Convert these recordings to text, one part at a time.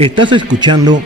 Estás escuchando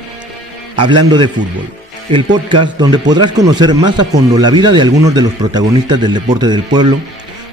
Hablando de Fútbol, el podcast donde podrás conocer más a fondo la vida de algunos de los protagonistas del deporte del pueblo,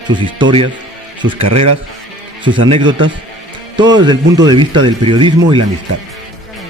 sus historias, sus carreras, sus anécdotas, todo desde el punto de vista del periodismo y la amistad.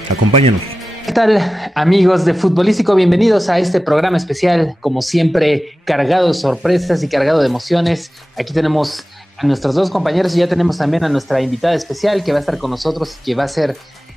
Acompáñanos. ¿Qué tal amigos de Futbolístico? Bienvenidos a este programa especial, como siempre, cargado de sorpresas y cargado de emociones. Aquí tenemos a nuestros dos compañeros y ya tenemos también a nuestra invitada especial que va a estar con nosotros y que va a ser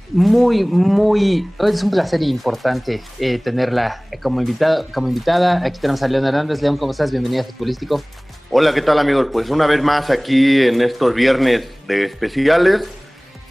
muy, muy, es un placer importante eh, tenerla como, invitada, como invitada. Aquí tenemos a León Hernández. León, ¿cómo estás? Bienvenida a Futbolístico. Hola, ¿qué tal amigos? Pues una vez más aquí en estos viernes de especiales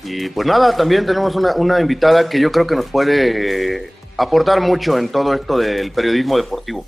y pues nada, también tenemos una, invitada que yo creo que nos puede eh, aportar mucho en todo esto del periodismo deportivo.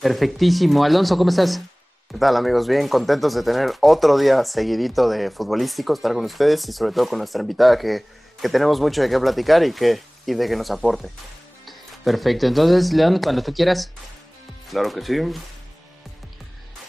Perfectísimo. Alonso, ¿cómo estás? ¿Qué tal amigos? Bien, contentos de tener otro día seguidito de futbolístico, estar con ustedes y sobre todo con nuestra invitada que, tenemos mucho de qué platicar y, que, y de que nos aporte. Perfecto, entonces León, cuando tú quieras. Claro que sí.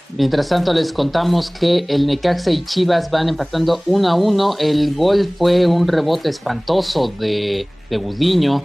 Mientras tanto, les contamos que el Necaxa y Chivas van empatando uno a uno. El gol fue un rebote espantoso de, de Budiño.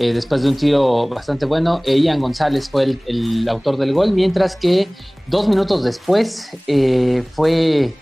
Eh, después de un tiro bastante bueno. E Ian González fue el, autor del gol, mientras que dos minutos después eh, fue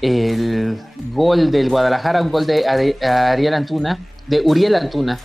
el gol del Guadalajara, un gol de Ariel Antuna, de Uriel Antuna,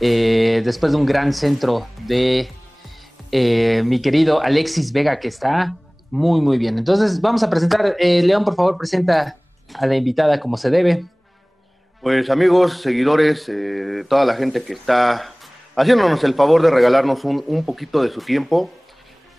eh, después de un gran centro de mi querido Alexis Vega, que está muy, muy bien. Entonces, vamos a presentar. Eh, León, por favor, presenta a la invitada como se debe. Pues amigos, seguidores, eh, toda la gente que está haciéndonos el favor de regalarnos un, poquito de su tiempo.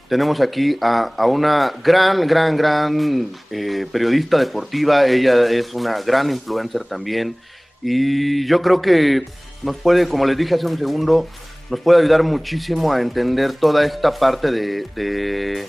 Tenemos aquí a, una gran, gran, gran eh, periodista deportiva. Ella es una gran influencer también. Y yo creo que nos puede, como les dije hace un segundo, nos puede ayudar muchísimo a entender toda esta parte de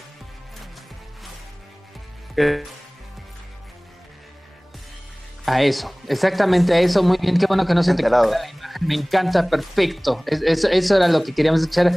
a eso, exactamente a eso. Muy bien, qué bueno que no se te la imagen. Me encanta, perfecto. eso, era lo que queríamos escuchar.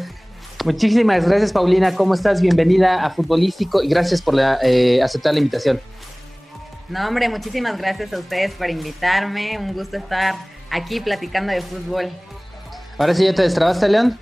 Muchísimas gracias, Paulina. ¿Cómo estás? Bienvenida a Futbolístico y gracias por eh, aceptar la invitación. No, hombre, muchísimas gracias a ustedes por invitarme. Un gusto estar aquí platicando de fútbol. Ahora sí ya te destrabaste, León.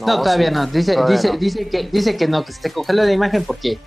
No, todavía no. Dice, dice, dice que, dice que no, que se te congela la imagen porque,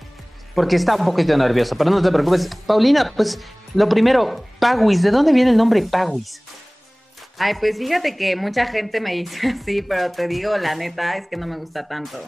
porque está un poquito nervioso. Pero no te preocupes. Paulina, pues lo primero, Pawis, ¿de dónde viene el nombre Pawis? Ay, pues fíjate que mucha gente me dice así, pero te digo, la neta es que no me gusta tanto.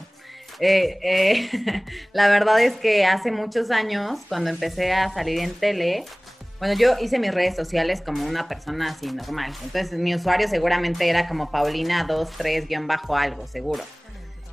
Eh, eh, la verdad es que hace muchos años, cuando empecé a salir en tele, bueno, yo hice mis redes sociales como una persona así normal. Entonces, mi usuario seguramente era como Paulina 23 guion bajo algo, seguro.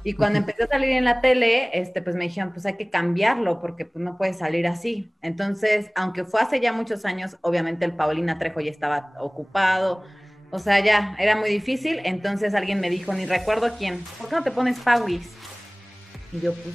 Y cuando empecé a salir en la tele, este, pues me dijeron, pues hay que cambiarlo porque pues no puede salir así. Entonces, aunque fue hace ya muchos años, obviamente el Paulina Trejo ya estaba ocupado. O sea, ya era muy difícil. Entonces alguien me dijo, ni recuerdo quién, ¿por qué no te pones Pauis? Y yo, pues,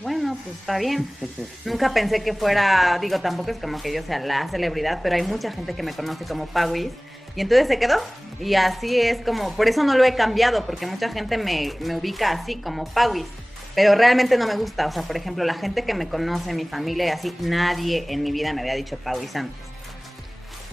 bueno, pues está bien. Nunca pensé que fuera, digo, tampoco es como que yo sea la celebridad, pero hay mucha gente que me conoce como Pawis. Y entonces se quedó. Y así es como, por eso no lo he cambiado, porque mucha gente me, ubica así, como Pawis. Pero realmente no me gusta. O sea, por ejemplo, la gente que me conoce, mi familia y así, nadie en mi vida me había dicho Pawis antes.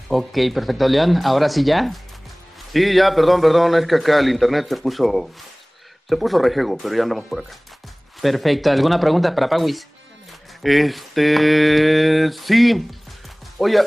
Ok, perfecto, León. Ahora sí ya. Sí, ya, perdón, perdón, es que acá el internet se puso, se puso rejego, pero ya andamos por acá. Perfecto. ¿Alguna pregunta para Pawis? Este, sí. Oye,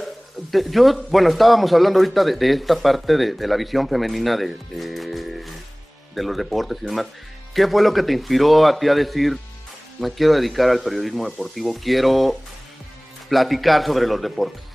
yo, bueno, estábamos hablando ahorita de, esta parte de, la visión femenina de, de, los deportes y demás. ¿Qué fue lo que te inspiró a ti a decir, me quiero dedicar al periodismo deportivo, quiero platicar sobre los deportes?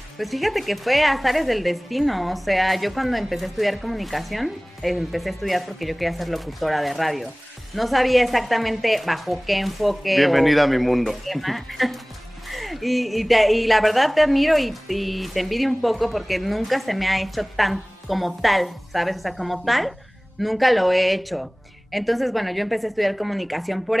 Pues fíjate que fue azares del destino, o sea, yo cuando empecé a estudiar comunicación, eh, empecé a estudiar porque yo quería ser locutora de radio. No sabía exactamente bajo qué enfoque. Bienvenida a mi mundo. y, y, la verdad te admiro y, y, te envidio un poco porque nunca se me ha hecho tan como tal, ¿sabes? O sea, como tal, nunca lo he hecho. Entonces, bueno, yo empecé a estudiar comunicación por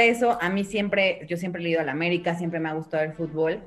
eso. A mí siempre, yo siempre he leído a la América, siempre me ha gustado el fútbol.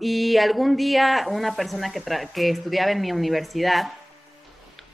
Y algún día una persona que, que estudiaba en mi universidad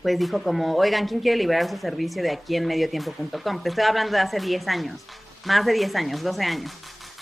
pues dijo como, oigan, ¿quién quiere liberar su servicio de aquí en mediotiempo.com? Te estoy hablando de hace 10 años, más de 10 años, 12 años.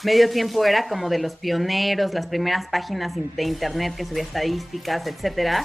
Medio tiempo era como de los pioneros, las primeras páginas de internet que subía estadísticas, etcétera.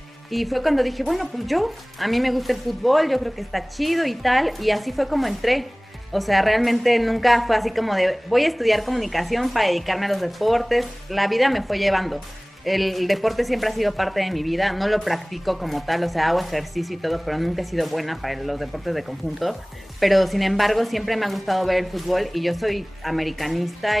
Y fue cuando dije, bueno, pues yo, a mí me gusta el fútbol, yo creo que está chido y tal. Y así fue como entré. O sea, realmente nunca fue así como de, voy a estudiar comunicación para dedicarme a los deportes. La vida me fue llevando. El, deporte siempre ha sido parte de mi vida, no lo practico como tal, o sea, hago ejercicio y todo, pero nunca he sido buena para los deportes de conjunto. Pero sin embargo, siempre me ha gustado ver el fútbol y yo soy americanista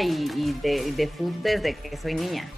y, de, de fútbol desde que soy niña.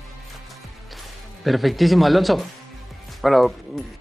Perfectísimo, Alonso. Bueno,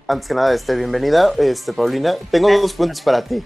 antes que nada, este, bienvenida, este, Paulina. Tengo dos puntos para ti.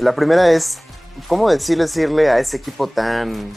La primera es, ¿cómo decirle, decirle a ese equipo tan,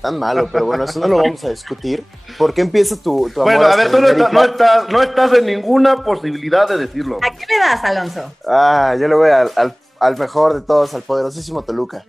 tan, malo? Pero bueno, eso no lo vamos a discutir. ¿Por qué empieza tu, tu amor Bueno, a ver, tú no, estás, no estás en ninguna posibilidad de decirlo. ¿A qué le das, Alonso? Ah, yo le voy al, al, mejor de todos, al poderosísimo Toluca.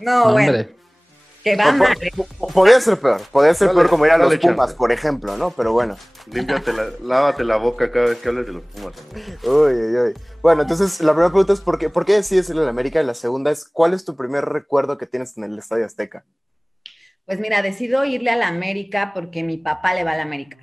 No, bueno. Que va mal. Podría ser peor, podría ser peor como eran los Pumas, por ejemplo, ¿no? Pero bueno. Límpiate, la, lávate la boca cada vez que hables de los Pumas. Uy, uy, uy. Bueno, entonces la primera pregunta es ¿por qué, ¿por qué decides ir a la América? Y la segunda es ¿cuál es tu primer recuerdo que tienes en el Estadio Azteca? Pues mira, decido irle a la América porque mi papá le va a la América.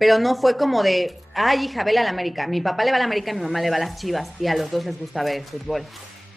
Pero no fue como de, ay, hija, vele a la América. Mi papá le va a la América y mi mamá le va a las chivas. Y a los dos les gusta ver el fútbol.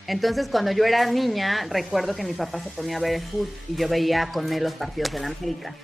Entonces, cuando yo era niña, recuerdo que mi papá se ponía a ver el fútbol y yo veía con él los partidos de la América.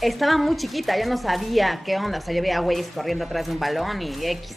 Estaba muy chiquita, yo no sabía qué onda, o sea, yo veía güeyes corriendo atrás de un balón y X.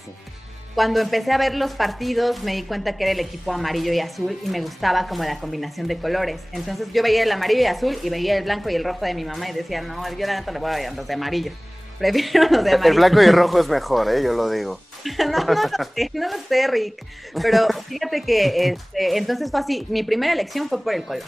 Cuando empecé a ver los partidos, me di cuenta que era el equipo amarillo y azul y me gustaba como la combinación de colores. Entonces, yo veía el amarillo y azul y veía el blanco y el rojo de mi mamá y decía, no, yo la neta le voy a ver los de amarillo. Prefiero los de amarillo. El blanco y el rojo es mejor, ¿eh? yo lo digo. no, no lo sé, no lo sé, Rick. Pero fíjate que este, entonces fue así. Mi primera elección fue por el color.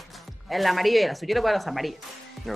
El amarillo y el azul. Yo le voy a los amarillos.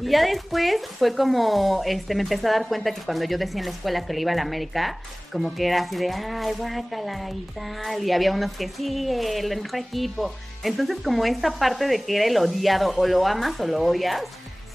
Y ya después fue como, este, me empecé a dar cuenta que cuando yo decía en la escuela que le iba a la América, como que era así de, ay, guácala y tal. Y había unos que sí, el mejor equipo. Entonces, como esta parte de que era el odiado, o lo amas o lo odias,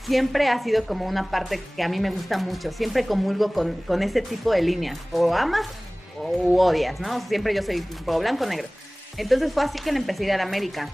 siempre ha sido como una parte que a mí me gusta mucho. Siempre comulgo con, con ese tipo de líneas. O amas o odias, ¿no? Siempre yo soy o blanco o negro. Entonces fue así que le empecé a ir a la América.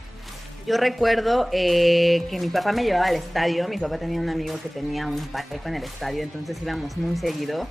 Yo recuerdo eh, que mi papá me llevaba al estadio, mi papá tenía un amigo que tenía un palco en el estadio, entonces íbamos muy seguido,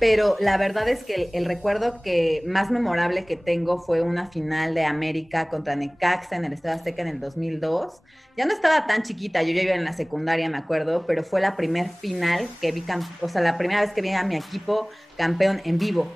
pero la verdad es que el, recuerdo que más memorable que tengo fue una final de América contra Necaxa en el Estadio Azteca en el 2002. Ya no estaba tan chiquita, yo ya iba en la secundaria, me acuerdo, pero fue la primer final que vi, o sea, la primera vez que vi a mi equipo campeón en vivo.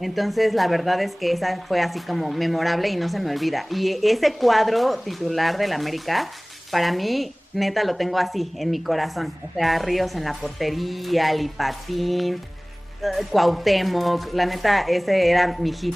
Entonces, la verdad es que esa fue así como memorable y no se me olvida. Y ese cuadro titular del América, para mí, neta, lo tengo así, en mi corazón. O sea, Ríos en la portería, Lipatín, eh, Cuauhtémoc, la neta, ese era mi hit.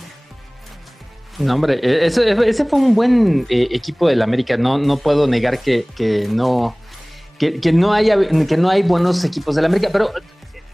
No, hombre, e, ese, fue un buen eh, equipo del América. No, no puedo negar que, no, que, no haya, que no hay buenos equipos del América. Pero,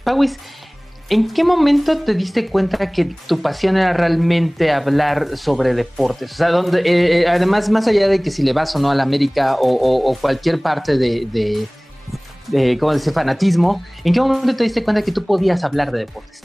Pauis, ¿En qué momento te diste cuenta que tu pasión era realmente hablar sobre deportes? O sea, donde, eh, eh, además, más allá de que si le vas o no a la América o, cualquier parte de, de, de ¿cómo decir, fanatismo, ¿en qué momento te diste cuenta que tú podías hablar de deportes?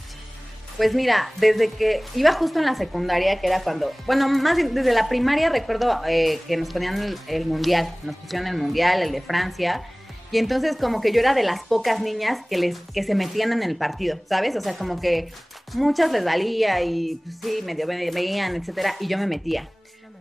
Pues mira, desde que iba justo en la secundaria, que era cuando, bueno, más desde la primaria recuerdo eh, que nos ponían el, mundial, nos pusieron el mundial, el de Francia, y entonces como que yo era de las pocas niñas que, les, que se metían en el partido, ¿sabes? O sea, como que muchas les valía y pues, sí, medio veían, etcétera, y yo me metía.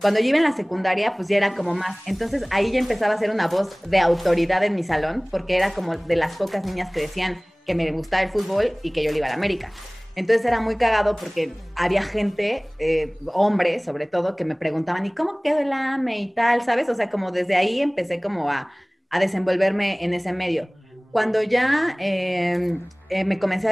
Cuando yo iba en la secundaria, pues ya era como más. Entonces ahí ya empezaba a ser una voz de autoridad en mi salón, porque era como de las pocas niñas que decían que me gustaba el fútbol y que yo le iba a la América. Entonces era muy cagado porque había gente, eh, hombres sobre todo, que me preguntaban, ¿y cómo quedó el AME y tal? ¿Sabes? O sea, como desde ahí empecé como a, a desenvolverme en ese medio. Cuando ya em, eh, me comencé a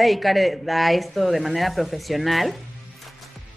dedicar eh, a esto de manera profesional,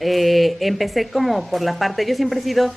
eh, empecé como por la parte, yo siempre he sido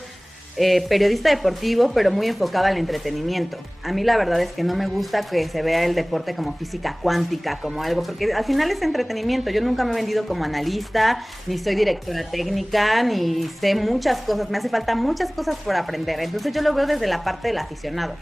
periodista deportivo, pero muy enfocado al entretenimiento. A mí la verdad es que no me gusta que se vea el deporte como física cuántica, como algo, porque al final es entretenimiento. Yo nunca me he vendido como analista, ni soy directora técnica, ni sé muchas cosas. Me hace falta muchas cosas por aprender. Entonces yo lo veo desde la parte del aficionado.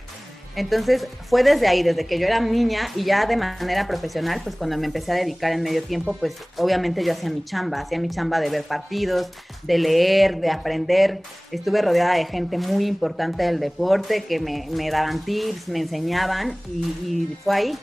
Entonces fue desde ahí, desde que yo era niña y ya de manera profesional, pues cuando me empecé a dedicar en medio tiempo, pues obviamente yo hacía mi chamba, hacía mi chamba de ver partidos, de leer, de aprender. Estuve rodeada de gente muy importante del deporte que me, daban tips, me enseñaban y, fue ahí.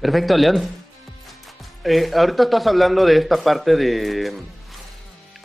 Perfecto, León. Eh, ahorita estás hablando de esta parte de,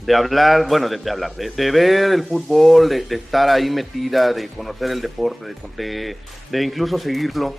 de hablar, bueno, de, hablar, de, ver el fútbol, de, estar ahí metida, de conocer el deporte, de, de incluso seguirlo.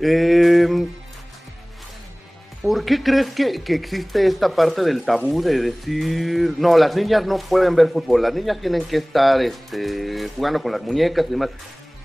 Eh, ¿Por qué crees que, existe esta parte del tabú de decir, no, las niñas no pueden ver fútbol, las niñas tienen que estar este, jugando con las muñecas y demás?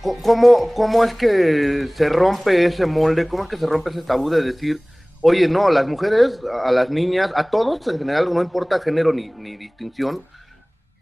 ¿Cómo, ¿Cómo es que se rompe ese molde? ¿Cómo es que se rompe ese tabú de decir, oye, no, las mujeres, a las niñas, a todos en general, no importa género ni, ni distinción,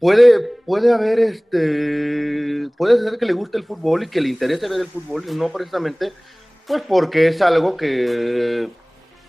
puede, puede haber este, puede ser que le guste el fútbol y que le interese ver el fútbol y no precisamente, pues porque es algo que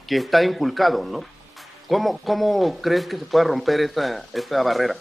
que está inculcado, ¿no? ¿Cómo, cómo crees que se puede romper esa, esa barrera?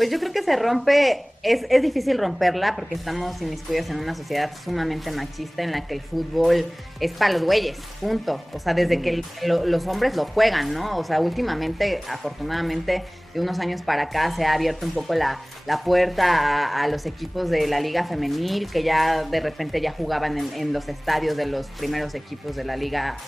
Pues yo creo que se rompe, es, es, difícil romperla porque estamos inmiscuidos en una sociedad sumamente machista en la que el fútbol es para los güeyes, punto. O sea, desde que los hombres lo juegan, ¿no? O sea, últimamente, afortunadamente, de unos años para acá se ha abierto un poco la, la puerta a, a, los equipos de la liga femenil que ya de repente ya jugaban en, en los estadios de los primeros equipos de la liga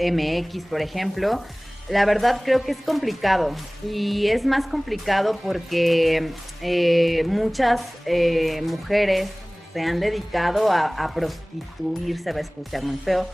MX, por ejemplo, la verdad creo que es complicado y es más complicado porque eh, muchas eh, mujeres se han dedicado a, prostituirse, va a escuchar muy feo,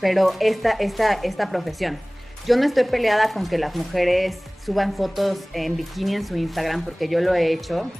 pero esta, esta, esta profesión. Yo no estoy peleada con que las mujeres suban fotos en bikini en su Instagram porque yo lo he hecho,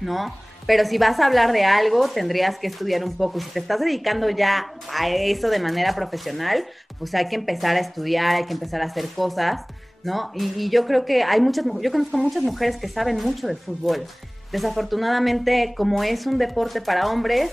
¿no? Pero si vas a hablar de algo, tendrías que estudiar un poco. Y si te estás dedicando ya a eso de manera profesional, pues hay que empezar a estudiar, hay que empezar a hacer cosas, ¿no? Y, yo creo que hay muchas, yo conozco muchas mujeres que saben mucho de fútbol. Desafortunadamente, como es un deporte para hombres,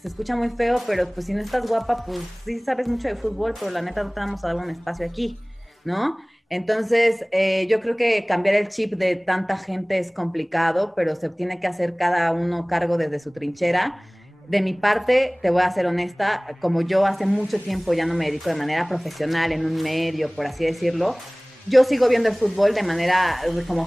se escucha muy feo, pero pues si no estás guapa, pues sí sabes mucho de fútbol, pero la neta no te vamos a dar un espacio aquí, ¿no? Entonces, eh, yo creo que cambiar el chip de tanta gente es complicado, pero se tiene que hacer cada uno cargo desde su trinchera. De mi parte, te voy a ser honesta, como yo hace mucho tiempo ya no me dedico de manera profesional en un medio, por así decirlo, yo sigo viendo el fútbol de manera como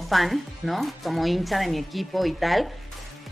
fan, ¿no? Como hincha de mi equipo y tal,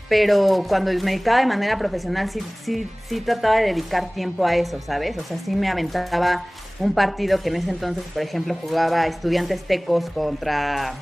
pero cuando me dedicaba de manera profesional sí, sí, sí trataba de dedicar tiempo a eso, ¿sabes? O sea, sí me aventaba un partido que en ese entonces, por ejemplo, jugaba estudiantes tecos contra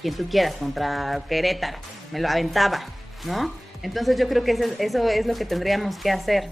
quien tú quieras, contra Querétaro, me lo aventaba, ¿no? Entonces yo creo que eso, eso es lo que tendríamos que hacer.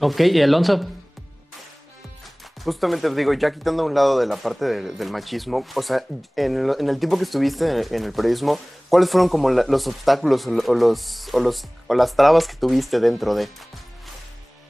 Ok, ¿y Alonso? Justamente digo, ya quitando a un lado de la parte del machismo, o sea, en, el tiempo que estuviste en, el periodismo, ¿cuáles fueron como los obstáculos o, los, o, los, o las trabas que tuviste dentro de?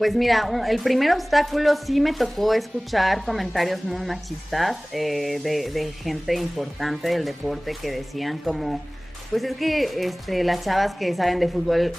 Pues mira, el primer obstáculo sí me tocó escuchar comentarios muy machistas eh, de, gente importante del deporte que decían como, pues es que este, las chavas que saben de fútbol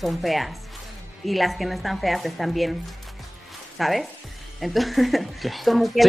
son feas y las que no están feas están bien, ¿sabes? Entonces, como que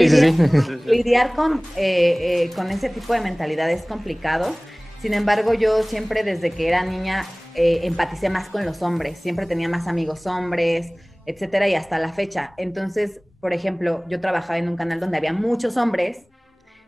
lidiar, con, eh, eh, con ese tipo de mentalidad es complicado. Sin embargo, yo siempre desde que era niña empaticé más con los hombres, siempre tenía más amigos hombres, etcétera, y hasta la fecha. Entonces, por ejemplo, yo trabajaba en un canal donde había muchos hombres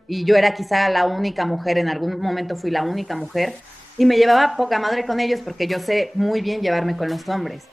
y yo era quizá la única mujer, en algún momento fui la única mujer, y me llevaba poca madre con ellos porque yo sé muy bien llevarme con los hombres.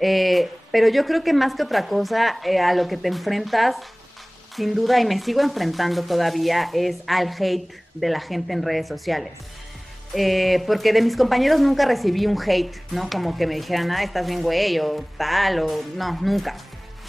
Eh, pero yo creo que más que otra cosa, eh, a lo que te enfrentas, sin duda, y me sigo enfrentando todavía, es al hate de la gente en redes sociales. Eh, porque de mis compañeros nunca recibí un hate, ¿no? Como que me dijeran, ah, estás bien güey, o tal, o no, nunca.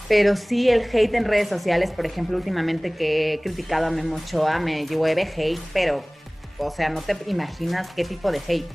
Pero sí el hate en redes sociales, por ejemplo, últimamente que he criticado a Memo Ochoa, me llueve hate, pero, o sea, no te imaginas qué tipo de hate.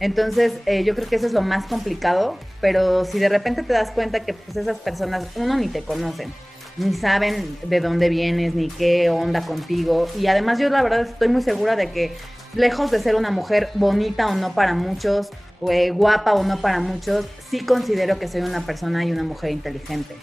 Entonces, eh, yo creo que eso es lo más complicado, pero si de repente te das cuenta que pues esas personas, uno ni te conocen, ni saben de dónde vienes, ni qué onda contigo, y además yo la verdad estoy muy segura de que lejos de ser una mujer bonita o no para muchos, o, eh, guapa o no para muchos, sí considero que soy una persona y una mujer inteligente.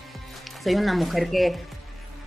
Soy una mujer que,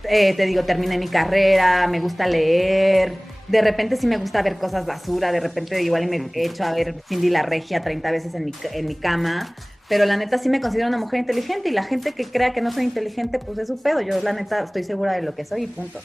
eh, te digo, terminé mi carrera, me gusta leer, de repente sí me gusta ver cosas basura, de repente igual me he hecho a ver Cindy la Regia 30 veces en mi, en mi cama, pero la neta sí me considero una mujer inteligente y la gente que crea que no soy inteligente, pues es su pedo. Yo la neta estoy segura de lo que soy y punto.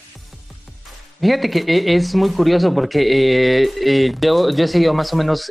Fíjate que eh, es muy curioso porque eh, eh, yo, yo he seguido más o menos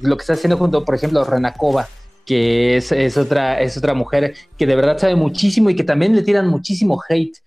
lo que está haciendo junto, por ejemplo, Renacova, que es, otra, es otra mujer que de verdad sabe muchísimo y que también le tiran muchísimo hate.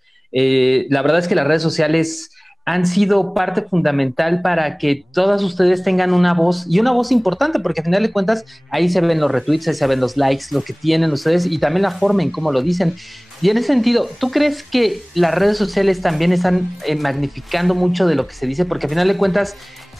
la verdad es que las redes sociales han sido parte fundamental para que todas ustedes tengan una voz y una voz importante, porque al final de cuentas ahí se ven los retweets, ahí se ven los likes, lo que tienen ustedes y también la forma en cómo lo dicen. Y en ese sentido, ¿tú crees que las redes sociales también están eh, magnificando mucho de lo que se dice? Porque al final de cuentas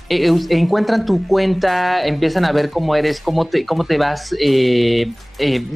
eh, eh, encuentran tu cuenta, empiezan a ver cómo eres, cómo te, cómo te vas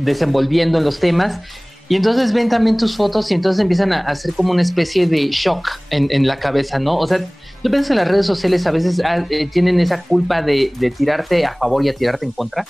desenvolviendo en los temas y entonces ven también tus fotos y entonces empiezan a hacer como una especie de shock en, la cabeza, ¿no? O sea, ¿tú piensas que las redes sociales a veces ah, eh, tienen esa culpa de, tirarte a favor y a tirarte en contra?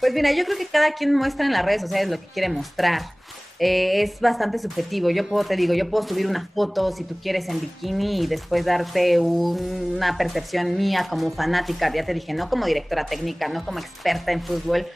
Pues mira, yo creo que cada quien muestra en las redes sociales lo que quiere mostrar. Eh, es bastante subjetivo. Yo puedo, te digo, yo puedo subir una foto si tú quieres en bikini y después darte una percepción mía como fanática, ya te dije, no como directora técnica, no como experta en fútbol,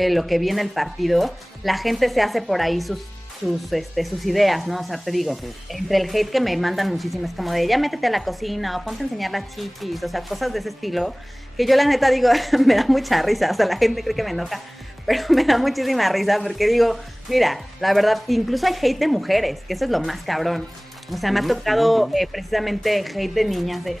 de lo que viene el partido, la gente se hace por ahí sus, sus, este, sus ideas, ¿no? O sea, te digo, entre el hate que me mandan muchísimo, es como de ya métete a la cocina o ponte a enseñar las chiquis, o sea, cosas de ese estilo, que yo la neta digo, me da mucha risa, o sea, la gente cree que me enoja, pero me da muchísima risa porque digo, mira, la verdad, incluso hay hate de mujeres, que eso es lo más cabrón. O sea, me ha tocado eh, precisamente hate de niñas de,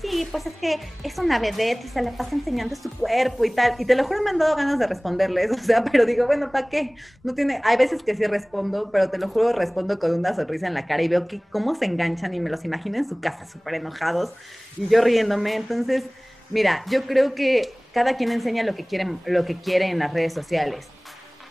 sí, pues es que es una vedette y se la pasa enseñando su cuerpo y tal. Y te lo juro, me han dado ganas de responderles. O sea, pero digo, bueno, ¿para qué? No tiene, hay veces que sí respondo, pero te lo juro, respondo con una sonrisa en la cara y veo que cómo se enganchan y me los imagino en su casa súper enojados y yo riéndome. Entonces, mira, yo creo que cada quien enseña lo que quiere, lo que quiere en las redes sociales.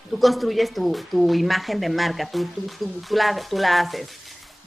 Tú construyes tu, tu imagen de marca, tú, tú, tú, tú, la, tú la haces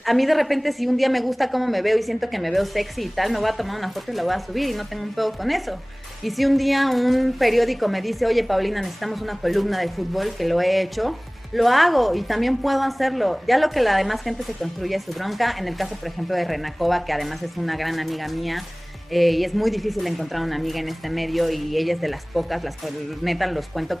a mí de repente si un día me gusta cómo me veo y siento que me veo sexy y tal, me voy a tomar una foto y la voy a subir y no tengo un pedo con eso. Y si un día un periódico me dice, oye Paulina, necesitamos una columna de fútbol, que lo he hecho, lo hago y también puedo hacerlo. Ya lo que la demás gente se construye es su bronca. En el caso, por ejemplo, de Renacova, que además es una gran amiga mía, eh, y es muy difícil encontrar una amiga en este medio y ella es de las pocas, las neta los cuento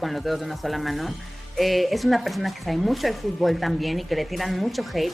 con los dedos de una sola mano. Eh, es una persona que sabe mucho de fútbol también y que le tiran mucho hate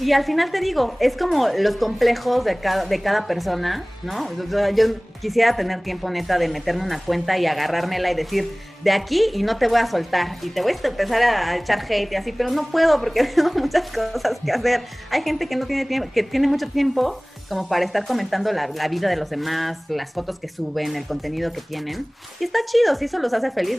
y al final te digo, es como los complejos de cada, de cada persona, ¿no? Yo quisiera tener tiempo neta de meterme una cuenta y agarrármela y decir, de aquí y no te voy a soltar y te voy a empezar a echar hate y así, pero no puedo porque tengo muchas cosas que hacer. Hay gente que no tiene tiempo, que tiene mucho tiempo como para estar comentando la, la vida de los demás, las fotos que suben, el contenido que tienen. Y está chido, si eso los hace feliz,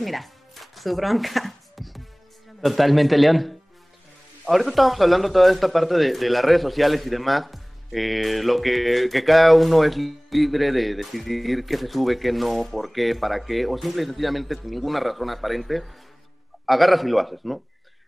mira, su bronca. Totalmente, León ahorita estábamos hablando toda esta parte de, las redes sociales y demás, eh, lo que, cada uno es libre de decidir qué se sube, qué no, por qué, para qué, o simple y sencillamente sin ninguna razón aparente, agarras y lo haces, ¿no?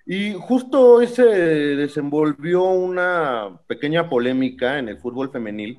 Y justo hoy se desenvolvió una pequeña polémica en el fútbol femenil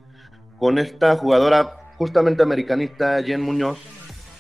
con esta jugadora justamente americanista, Jen Muñoz,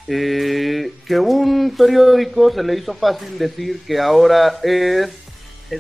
eh, que un periódico se le hizo fácil decir que ahora es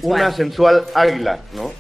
una sensual águila, ¿no?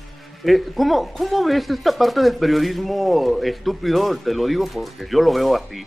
Eh, ¿cómo, ¿Cómo ves esta parte del periodismo estúpido? Te lo digo porque yo lo veo así.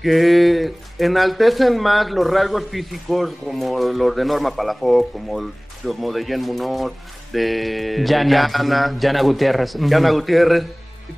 Que enaltecen más los rasgos físicos como los de Norma Palafox, como, como de Jen Munoz, de Yana, Gutiérrez. Yana Gutiérrez,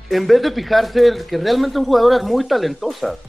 en vez de fijarse que realmente son jugadoras muy talentosas,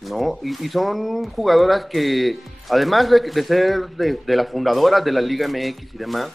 ¿no? Y, son jugadoras que, además de, ser de, de las fundadoras de la Liga MX y demás,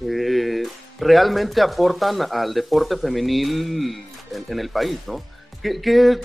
eh, realmente aportan al deporte femenil en, el país, ¿no? ¿Qué,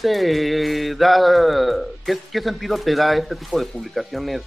te da, qué, sentido te da este tipo de publicaciones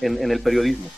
en, el periodismo?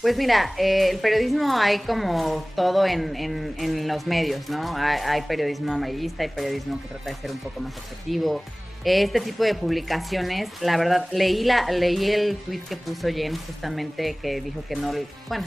Pues mira, eh, el periodismo hay como todo en, los medios, ¿no? Hay, periodismo amarillista, hay periodismo que trata de ser un poco más objetivo. Este tipo de publicaciones, la verdad, leí, la, leí el tweet que puso James justamente que dijo que no, bueno,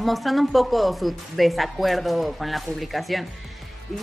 mostrando un poco su desacuerdo con la publicación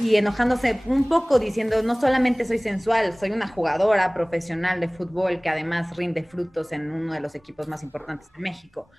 y enojándose un poco diciendo, no solamente soy sensual, soy una jugadora profesional de fútbol que además rinde frutos en uno de los equipos más importantes de México.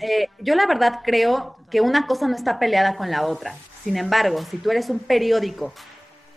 Eh, yo la verdad creo que una cosa no está peleada con la otra. Sin embargo, si tú eres un periódico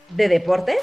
de deportes,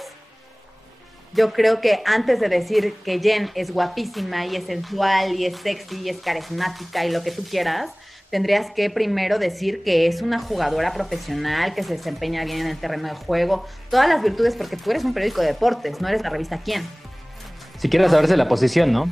yo creo que antes de decir que Jen es guapísima y es sensual y es sexy y es carismática y lo que tú quieras, tendrías que primero decir que es una jugadora profesional, que se desempeña bien en el terreno de juego, todas las virtudes, porque tú eres un periódico de deportes, no eres la revista quién. Si quieres saberse la posición, ¿no?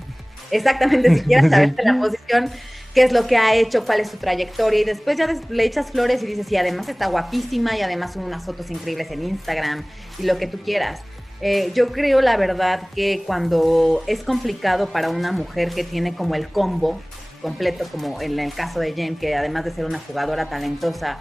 Exactamente, si quieres saberse la posición. qué es lo que ha hecho, cuál es su trayectoria y después ya le echas flores y dices, y además está guapísima y además son unas fotos increíbles en Instagram y lo que tú quieras. Eh, yo creo la verdad que cuando es complicado para una mujer que tiene como el combo completo, como en el caso de Jen, que además de ser una jugadora talentosa,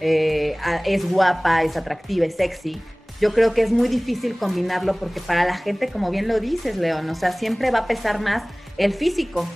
eh, es guapa, es atractiva, es sexy, yo creo que es muy difícil combinarlo porque para la gente, como bien lo dices, León, o sea, siempre va a pesar más el físico.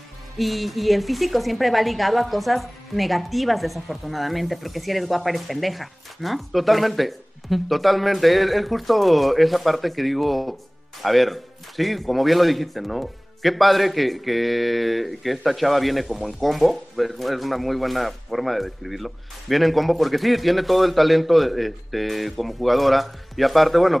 Y, el físico siempre va ligado a cosas negativas, desafortunadamente, porque si eres guapa eres pendeja, ¿no? Totalmente, totalmente. Es, justo esa parte que digo, a ver, sí, como bien lo dijiste, ¿no? Qué padre que, que, esta chava viene como en combo, es una muy buena forma de describirlo. Viene en combo porque sí, tiene todo el talento este, como jugadora y aparte, bueno,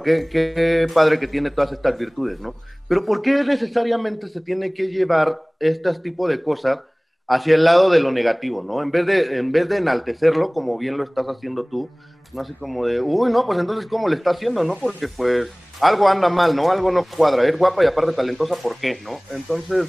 qué, padre que tiene todas estas virtudes, ¿no? Pero ¿por qué necesariamente se tiene que llevar este tipo de cosas hacia el lado de lo negativo, ¿no? En vez de, en vez de enaltecerlo, como bien lo estás haciendo tú, no así como de, uy, no, pues entonces, ¿cómo le está haciendo, no? Porque pues algo anda mal, ¿no? Algo no cuadra. Es guapa y aparte talentosa, ¿por qué, no? Entonces,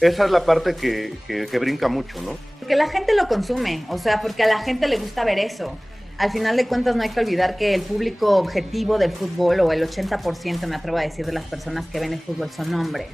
esa es la parte que, que brinca mucho, ¿no? Porque la gente lo consume, o sea, porque a la gente le gusta ver eso al final de cuentas no hay que olvidar que el público objetivo del fútbol o el 80% me atrevo a decir de las personas que ven el fútbol son hombres.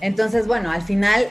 Entonces, bueno, al final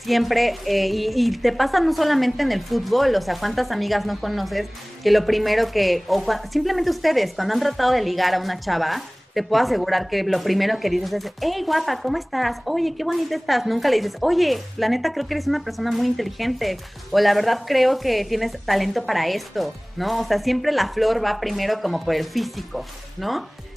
siempre, eh, y, te pasa no solamente en el fútbol, o sea, cuántas amigas no conoces que lo primero que, o simplemente ustedes, cuando han tratado de ligar a una chava, te puedo asegurar que lo primero que dices es, hey guapa, ¿cómo estás? Oye, qué bonita estás. Nunca le dices, oye, la neta creo que eres una persona muy inteligente o la verdad creo que tienes talento para esto, ¿no? O sea, siempre la flor va primero como por el físico, ¿no?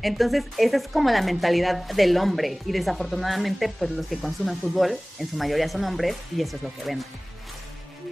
Entonces, esa es como la mentalidad del hombre y desafortunadamente, pues los que consumen fútbol en su mayoría son hombres y eso es lo que venden.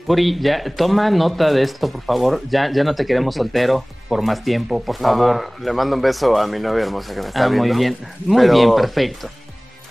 Puri, ya toma nota de esto, por favor. Ya, ya no te queremos soltero por más tiempo, por favor. le mando un beso a mi novia hermosa que me está ah, viendo. Muy bien, muy bien, perfecto.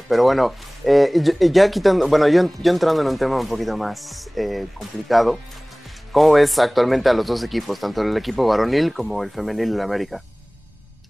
Pero bueno, eh, ya quitando, bueno, yo, yo, entrando en un tema un poquito más eh, complicado, ¿cómo ves actualmente a los dos equipos, tanto el equipo varonil como el femenil en América?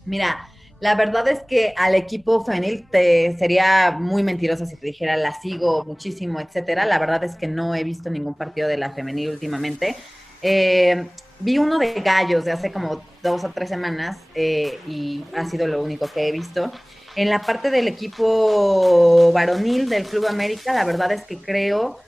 Mira, la verdad es que al equipo femenil te sería muy mentirosa si te dijera la sigo muchísimo, etcétera. La verdad es que no he visto ningún partido de la femenil últimamente. Eh, vi uno de gallos de hace como dos o tres semanas eh, y ha sido lo único que he visto. En la parte del equipo varonil del Club América, la verdad es que creo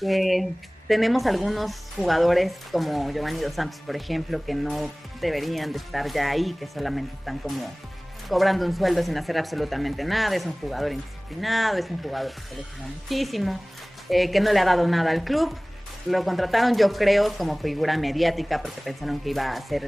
que tenemos algunos jugadores como Giovanni Dos Santos, por ejemplo, que no deberían de estar ya ahí, que solamente están como cobrando un sueldo sin hacer absolutamente nada, es un jugador indisciplinado, es un jugador que se muchísimo, eh, que no le ha dado nada al club. Lo contrataron, yo creo, como figura mediática porque pensaron que iba a ser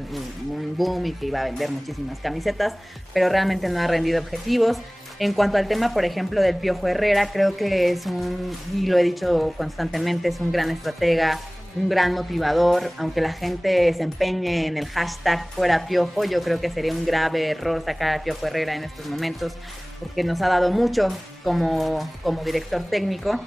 un, boom y que iba a vender muchísimas camisetas, pero realmente no ha rendido objetivos. En cuanto al tema, por ejemplo, del Piojo Herrera, creo que es un, y lo he dicho constantemente, es un gran estratega, un gran motivador, aunque la gente se empeñe en el hashtag fuera Piojo, yo creo que sería un grave error sacar a Piojo Herrera en estos momentos, porque nos ha dado mucho como, como director técnico.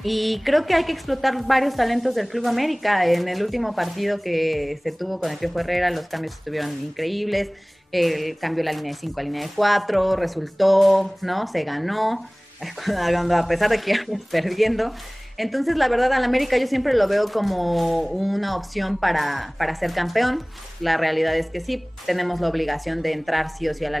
Y creo que hay que explotar varios talentos del Club América. En el último partido que se tuvo con el Piojo Herrera, los cambios estuvieron increíbles. El cambio de la línea de 5 a línea de 4, resultó, ¿no? Se ganó, a pesar de que íbamos perdiendo. Entonces, la verdad, al América yo siempre lo veo como una opción para, ser campeón. La realidad es que sí, tenemos la obligación de entrar sí o sí a la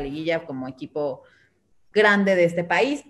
liguilla como equipo grande de este país.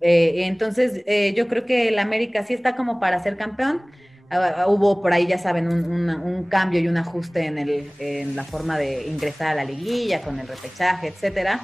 Eh, entonces, eh, yo creo que el América sí está como para ser campeón. Ah, ah, hubo por ahí, ya saben, un, cambio y un ajuste en, en la forma de ingresar a la liguilla con el repechaje, etcétera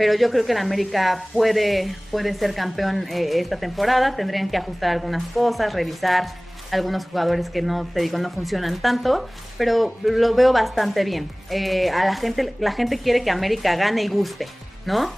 pero yo creo que el América puede, puede ser campeón eh, esta temporada. Tendrían que ajustar algunas cosas, revisar algunos jugadores que no, te digo, no funcionan tanto, pero lo veo bastante bien. Eh, a la gente, la gente quiere que América gane y guste, ¿no?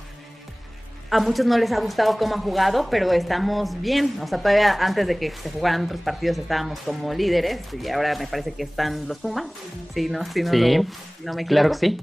A muchos no les ha gustado cómo ha jugado, pero estamos bien. O sea, todavía antes de que se jugaran otros partidos estábamos como líderes y ahora me parece que están los Pumas. Sí, no, sí, no, no me equivoco. Claro que sí.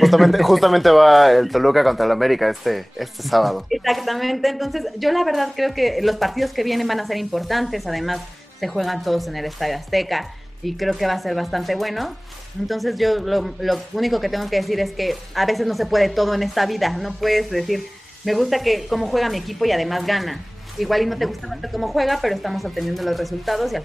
justamente, justamente va el Toluca contra el América este, este sábado. Exactamente. Entonces, yo la verdad creo que los partidos que vienen van a ser importantes. Además, se juegan todos en el Estadio Azteca y creo que va a ser bastante bueno. Entonces yo lo, lo, único que tengo que decir es que a veces no se puede todo en esta vida, no puedes decir, me gusta que cómo juega mi equipo y además gana. igual y no te gusta tanto cómo juega, pero estamos obteniendo los resultados y al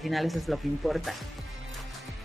final eso es lo que importa.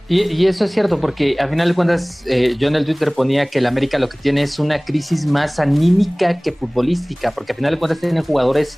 Y, eso es cierto, porque al final de cuentas, eh, yo en el Twitter ponía que el América lo que tiene es una crisis más anímica que futbolística, porque al final de cuentas tienen jugadores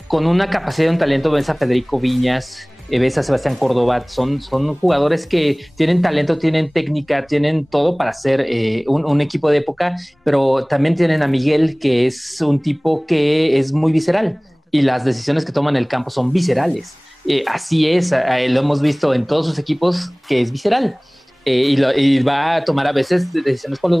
con una capacidad y un talento, ves a Federico Viñas, ves a Sebastián Córdoba, son, son jugadores que tienen talento, tienen técnica, tienen todo para ser eh, un, equipo de época, pero también tienen a Miguel, que es un tipo que es muy visceral y las decisiones que toman en el campo son viscerales. Eh, así es, lo hemos visto en todos sus equipos que es visceral eh, y, va a tomar a veces decisiones con los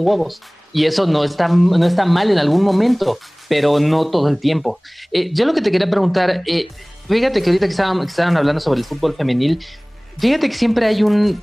huevos. Y eso no está, no está mal en algún momento, pero no todo el tiempo. Eh, yo lo que te quería preguntar, fíjate que ahorita que estaban, que estaban hablando sobre el fútbol femenil, fíjate que siempre hay un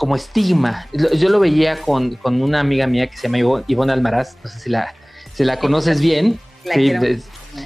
como estigma. Yo lo veía con, con, una amiga mía que se llama Ivonne Almaraz, no sé si la, si la conoces bien. Sí,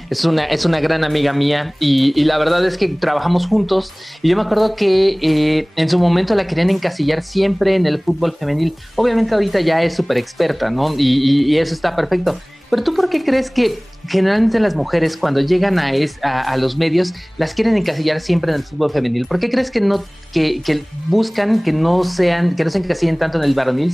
es una, es una gran amiga mía y, la verdad es que trabajamos juntos y yo me acuerdo que eh, en su momento la querían encasillar siempre en el fútbol femenil. Obviamente ahorita ya es súper experta, ¿no? Y, eso está perfecto. Pero tú por qué crees que generalmente las mujeres cuando llegan a, a, los medios las quieren encasillar siempre en el fútbol femenil? ¿Por qué crees que no que, que, buscan que no sean que no se encasillen tanto en el varonil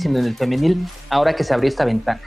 sino en el femenil ahora que se abrió esta ventana?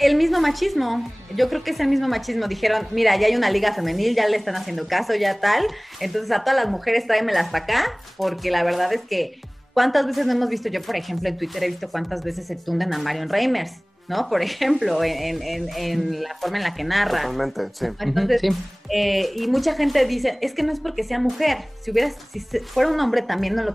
El mismo machismo. Yo creo que es el mismo machismo. Dijeron, mira, ya hay una liga femenil, ya le están haciendo caso, ya tal. Entonces a todas las mujeres tráemelas para acá, porque la verdad es que cuántas veces no hemos visto, yo por ejemplo en Twitter he visto cuántas veces se tunden a Marion Reimers, ¿no? Por ejemplo, en, la forma en la que narra. Totalmente, sí. Entonces, eh, y mucha gente dice, es que no es porque sea mujer. Si hubiera, si fuera un hombre también no lo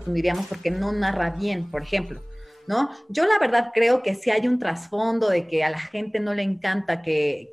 tundiríamos porque no narra bien, por ejemplo. ¿No? Yo la verdad creo que sí hay un trasfondo de que a la gente no le encanta que,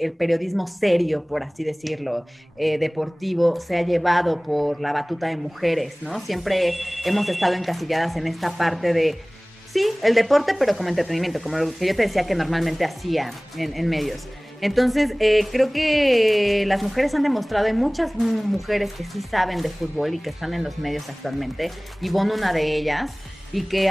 el periodismo serio, por así decirlo, eh, deportivo, sea llevado por la batuta de mujeres, ¿no? Siempre hemos estado encasilladas en esta parte de, sí, el deporte, pero como entretenimiento, como lo que yo te decía que normalmente hacía en, medios. Entonces, eh, creo que las mujeres han demostrado, hay muchas mujeres que sí saben de fútbol y que están en los medios actualmente, y Bon una de ellas, y que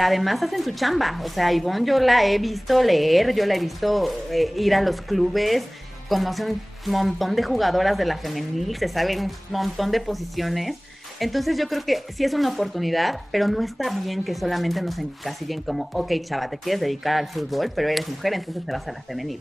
además hacen su chamba. O sea, Ivonne yo la he visto leer, yo la he visto eh, ir a los clubes, conoce un montón de jugadoras de la femenil, se sabe un montón de posiciones. Entonces yo creo que sí es una oportunidad, pero no está bien que solamente nos encasillen como, ok, chava, te quieres dedicar al fútbol, pero eres mujer, entonces te vas a la femenil.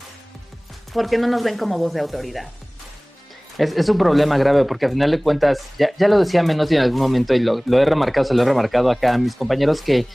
Porque no nos ven como voz de autoridad. Es, un problema grave porque al final de cuentas, ya, lo decía Menotti en algún momento y lo, he remarcado, se lo he remarcado acá a mis compañeros, que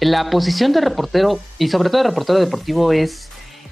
la posición de reportero y sobre todo de reportero deportivo es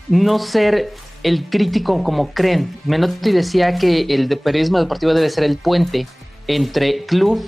no ser el crítico como creen. Menotti decía que el periodismo deportivo debe ser el puente entre club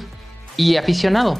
y aficionado.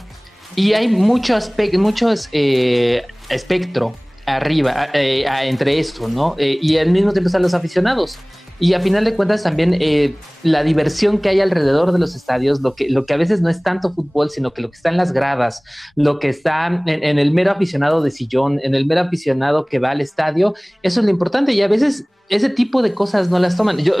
Y hay mucho, mucho eh, espectro arriba eh, entre esto, ¿no? Eh, y al mismo tiempo están los aficionados. Y a final de cuentas también eh, la diversión que hay alrededor de los estadios, lo que, lo que a veces no es tanto fútbol, sino que lo que está en las gradas, lo que está en, el mero aficionado de sillón, en el mero aficionado que va al estadio, eso es lo importante. Y a veces ese tipo de cosas no las toman. Yo,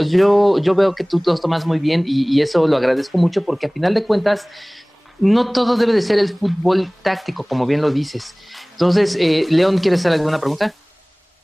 yo, yo veo que tú los tomas muy bien y, eso lo agradezco mucho porque a final de cuentas no todo debe de ser el fútbol táctico, como bien lo dices. Entonces, eh, León, ¿quieres hacer alguna pregunta?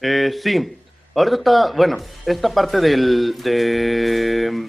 Eh, sí, Ahorita está, bueno, esta parte del. De,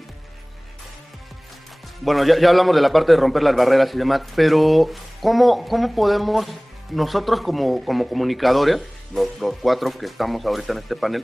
bueno, ya, hablamos de la parte de romper las barreras y demás, pero ¿cómo, cómo podemos nosotros como, como comunicadores, los, cuatro que estamos ahorita en este panel,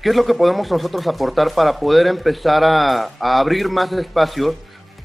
qué es lo que podemos nosotros aportar para poder empezar a, abrir más espacios?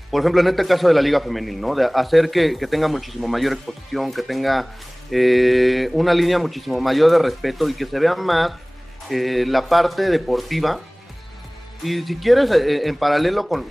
Por ejemplo, en este caso de la Liga Femenil, ¿no? De hacer que, tenga muchísimo mayor exposición, que tenga eh, una línea muchísimo mayor de respeto y que se vea más eh, la parte deportiva y si quieres eh, en paralelo con,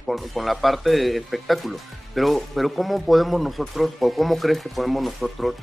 la parte de espectáculo. Pero, pero ¿cómo podemos nosotros o cómo crees que podemos nosotros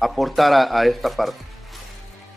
aportar a, esta parte?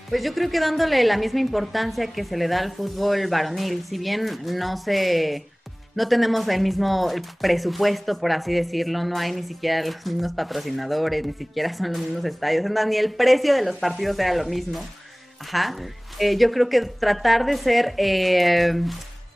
Pues yo creo que dándole la misma importancia que se le da al fútbol varonil, si bien no se no tenemos el mismo presupuesto, por así decirlo, no hay ni siquiera los mismos patrocinadores, ni siquiera son los mismos estadios, ni el precio de los partidos era lo mismo. Ajá. Eh, yo creo que tratar de ser eh,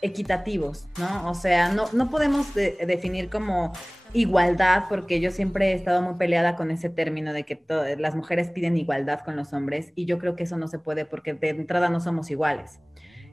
equitativos, ¿no? O sea, no, no podemos definir como igualdad, porque yo siempre he estado muy peleada con ese término de que las mujeres piden igualdad con los hombres y yo creo que eso no se puede porque de entrada no somos iguales.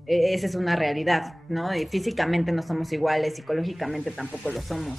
e, esa es una realidad, ¿no? Y físicamente no somos iguales, psicológicamente tampoco lo somos,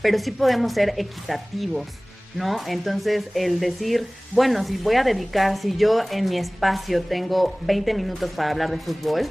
pero sí podemos ser equitativos, ¿no? Entonces, el decir, bueno, si voy a dedicar, si yo en mi espacio tengo 20 minutos para hablar de fútbol,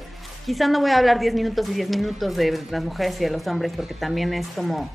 quizá no voy a hablar 10 minutos y 10 minutos de las mujeres y de los hombres, porque también es como,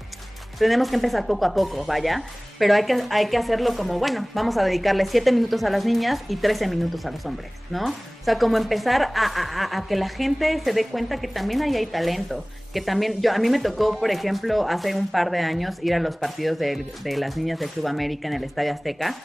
tenemos que empezar poco a poco, vaya, pero hay que, hay que hacerlo como, bueno, vamos a dedicarle 7 minutos a las niñas y 13 minutos a los hombres, ¿no? O sea, como empezar a, que la gente se dé cuenta que también ahí hay talento, que también, yo, a mí me tocó, por ejemplo, hace un par de años ir a los partidos de, de las niñas del Club América en el Estadio Azteca,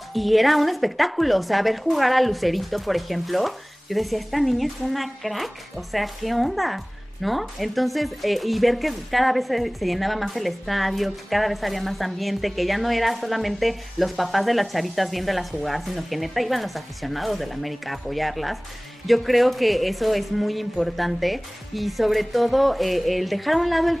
y era un espectáculo, o sea, ver jugar a Lucerito, por ejemplo, yo decía, esta niña es una crack, o sea, ¿qué onda? ¿No? Entonces, eh, y ver que cada vez se, llenaba más el estadio, que cada vez había más ambiente, que ya no era solamente los papás de las chavitas viéndolas jugar, sino que neta iban los aficionados de la América a apoyarlas. Yo creo que eso es muy importante y sobre todo eh, el dejar a un lado el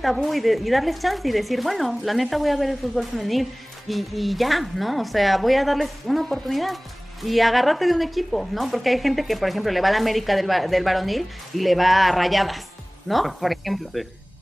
tabú y, darles chance y decir, bueno, la neta voy a ver el fútbol femenil y, ya, ¿no? O sea, voy a darles una oportunidad y agárrate de un equipo, ¿no? Porque hay gente que, por ejemplo, le va a la América del, del varonil y le va a rayadas, ¿no? Por ejemplo.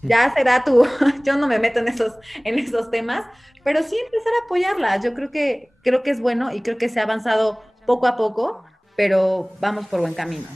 Ya será tú, yo no me meto en esos, en esos temas, pero sí empezar a apoyarlas. Yo creo que, creo que es bueno y creo que se ha avanzado poco a poco, pero vamos por buen camino.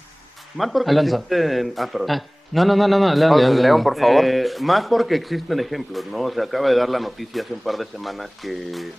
Más porque existen... Ah, perdón. Ah, no, no, no, no, no, León, por favor. Eh, más porque existen ejemplos, ¿no? Se acaba de dar la noticia hace un par de semanas que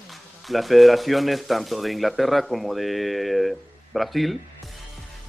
las federaciones, tanto de Inglaterra como de Brasil,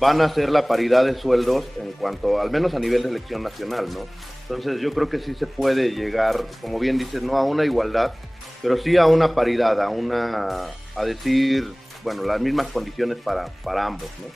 van a hacer la paridad de sueldos en cuanto, al menos a nivel de elección nacional, ¿no? Entonces yo creo que sí se puede llegar, como bien dices, no a una igualdad, pero sí a una paridad, a una, a decir, bueno, las mismas condiciones para, para ambos, ¿no?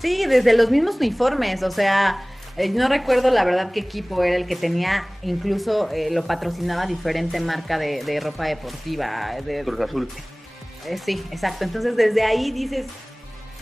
Sí, desde los mismos uniformes, o sea, eh, no recuerdo la verdad qué equipo era el que tenía, incluso eh, lo patrocinaba diferente marca de, ropa deportiva. De, Cruz Azul. Eh, sí, exacto. Entonces desde ahí dices,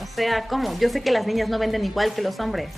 o sea, ¿cómo? Yo sé que las niñas no venden igual que los hombres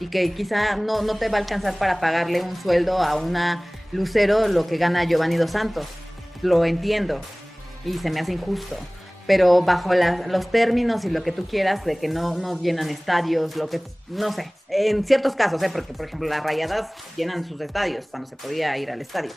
y que quizá no, no te va a alcanzar para pagarle un sueldo a una Lucero lo que gana Giovanni Dos Santos. Lo entiendo y se me hace injusto. Pero bajo los términos y lo que tú quieras de que no, no llenan estadios, lo que, no sé, en ciertos casos, ¿eh? porque por ejemplo las rayadas llenan sus estadios cuando se podía ir al estadio.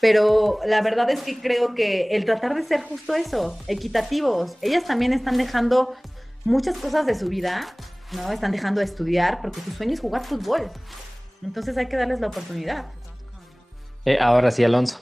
Pero la verdad es que creo que el tratar de ser justo eso, equitativos, ellas también están dejando muchas cosas de su vida, ¿no? Están dejando de estudiar porque su sueño es jugar fútbol. Entonces hay que darles la oportunidad. Eh, ahora sí, Alonso.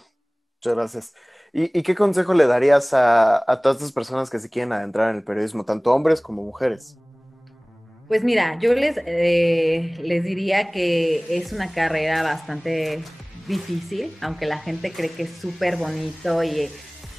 Muchas gracias. ¿Y, qué consejo le darías a, todas estas personas que se quieren adentrar en el periodismo, tanto hombres como mujeres? Pues mira, yo les, eh, les diría que es una carrera bastante difícil, aunque la gente cree que es súper bonito y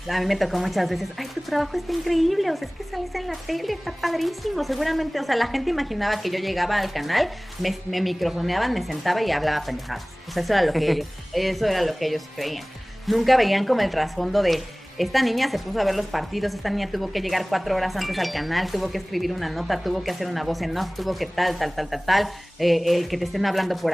a mí me tocó muchas veces, ay, tu trabajo está increíble, o sea, es que sales en la tele, está padrísimo, seguramente, o sea, la gente imaginaba que yo llegaba al canal, me, me microfoneaban, me sentaba y hablaba pendejadas, o sea, eso era lo que ellos, eso era lo que ellos creían. Nunca veían como el trasfondo de, esta niña se puso a ver los partidos, esta niña tuvo que llegar cuatro horas antes al canal, tuvo que escribir una nota, tuvo que hacer una voz en off, tuvo que tal, tal, tal, tal, tal, eh, el que te estén hablando por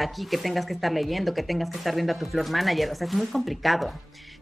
aquí, que tengas que estar leyendo, que tengas que estar viendo a tu floor manager, o sea, es muy complicado.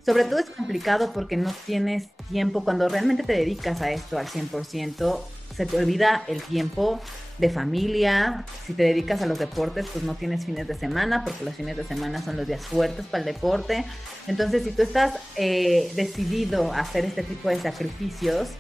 Sobre todo es complicado porque no tienes tiempo, cuando realmente te dedicas a esto al 100%, se te olvida el tiempo de familia, si te dedicas a los deportes, pues no tienes fines de semana, porque los fines de semana son los días fuertes para el deporte. Entonces, si tú estás eh, decidido a hacer este tipo de sacrificios,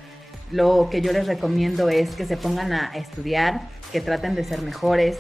lo que yo les recomiendo es que se pongan a estudiar, que traten de ser mejores,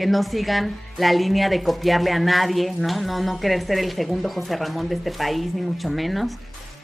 que no sigan la línea de copiarle a nadie, ¿no? No, no querer ser el segundo José Ramón de este país, ni mucho menos.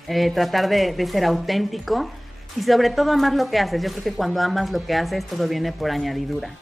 Eh, tratar de, ser auténtico y sobre todo amar lo que haces. Yo creo que cuando amas lo que haces, todo viene por añadidura.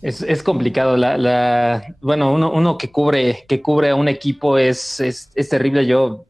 Es, complicado. La, bueno, uno, que cubre, que cubre a un equipo es, es, es, terrible. Yo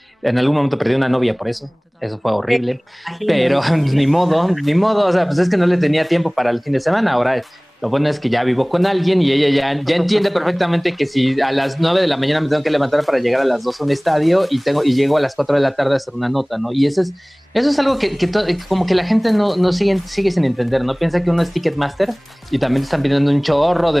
en algún momento perdí una novia por eso. Eso fue horrible. Pero ni modo, ni modo. O sea, pues es que no le tenía tiempo para el fin de semana. Ahora lo bueno es que ya vivo con alguien y ella ya, ya entiende perfectamente que si a las 9 de la mañana me tengo que levantar para llegar a las 2 a un estadio y tengo y llego a las 4 de la tarde a hacer una nota, ¿no? Y eso es, eso es algo que, como que la gente no, no sigue, sigue sin entender, ¿no? Piensa que uno es Ticketmaster y también te están pidiendo un chorro de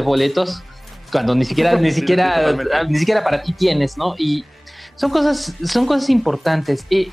boletos cuando ni siquiera, ni siquiera, ni siquiera para ti tienes, ¿no? Y son cosas, son cosas importantes. Y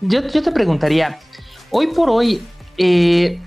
yo, yo te preguntaría, hoy por hoy, eh,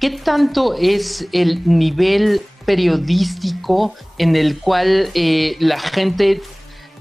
¿qué tanto es el nivel periodístico en el cual eh, la gente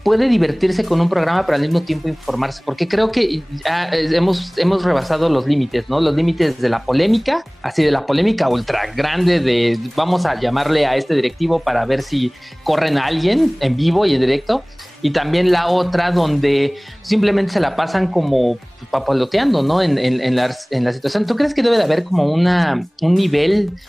puede divertirse con un programa, pero al mismo tiempo informarse, porque creo que ya hemos, hemos rebasado los límites, ¿no? Los límites de la polémica, así de la polémica ultra grande de vamos a llamarle a este directivo para ver si corren a alguien en vivo y en directo, y también la otra donde simplemente se la pasan como papaloteando, ¿no? En, en, la, en la situación. ¿Tú crees que debe de haber como una, un nivel,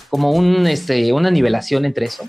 como un, este, una nivelación entre eso?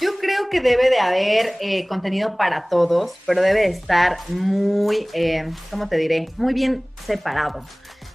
Yo creo que debe de haber eh, contenido para todos, pero debe de estar muy, eh, ¿cómo te diré? Muy bien separado.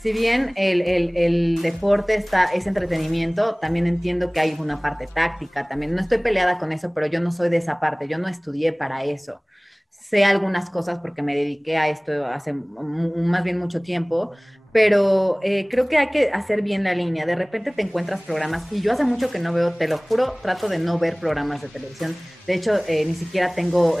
Si bien el, el, deporte está, es entretenimiento, también entiendo que hay una parte táctica, también no estoy peleada con eso, pero yo no soy de esa parte, yo no estudié para eso. Sé algunas cosas porque me dediqué a esto hace más bien mucho tiempo, pero eh, creo que hay que hacer bien la línea. De repente te encuentras programas, y yo hace mucho que no veo, te lo juro, trato de no ver programas de televisión. De hecho, eh, ni siquiera tengo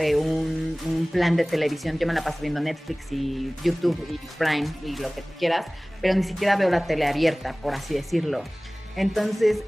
eh, un, un, plan de televisión. Yo me la paso viendo Netflix y YouTube y Prime y lo que tú quieras, pero ni siquiera veo la tele abierta, por así decirlo. Entonces,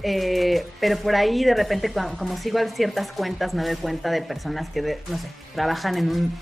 pero por ahí de repente, como sigo a ciertas cuentas, me doy cuenta de personas que, no sé, trabajan en un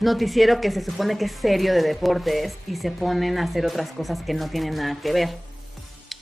noticiero que se supone que es serio de deportes y se ponen a hacer otras cosas que no tienen nada que ver.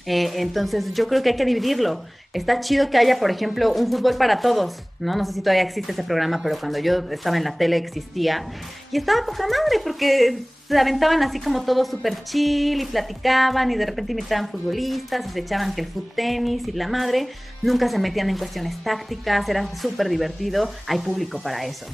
Eh, entonces yo creo que hay que dividirlo. Está chido que haya, por ejemplo, un fútbol para todos, ¿no? No sé si todavía existe ese programa, pero cuando yo estaba en la tele existía. Y estaba poca madre porque se aventaban así como todo súper chill y platicaban y de repente invitaban futbolistas y se echaban que el foot tenis y la madre. Nunca se metían en cuestiones tácticas, era súper divertido. Hay público para eso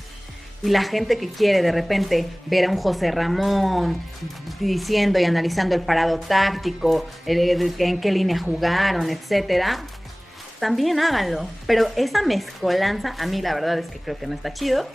y la gente que quiere de repente ver a un José Ramón diciendo y analizando el parado táctico, en qué línea jugaron, etcétera, también háganlo. Pero esa mezcolanza, a mí la verdad es que creo que no está chido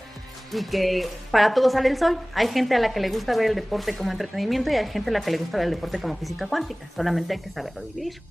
y que para todo sale el sol. Hay gente a la que le gusta ver el deporte como entretenimiento y hay gente a la que le gusta ver el deporte como física cuántica. Solamente hay que saberlo dividir.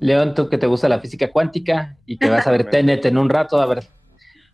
León, tú que te gusta la física cuántica y que vas a ver TNT en un rato, a ver,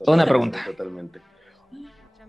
toda una pregunta. Totalmente.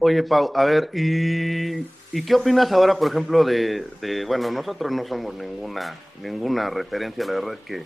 Oye, Pau, a ver, ¿y, qué opinas ahora, por ejemplo, de, bueno, nosotros no somos ninguna, ninguna referencia, la verdad es que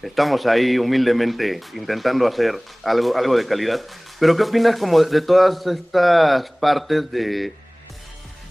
estamos ahí humildemente intentando hacer algo, algo de calidad, pero ¿qué opinas como de, todas estas partes de,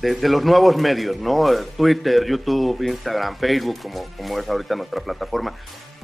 de, los nuevos medios, ¿no? Twitter, YouTube, Instagram, Facebook, como, como es ahorita nuestra plataforma.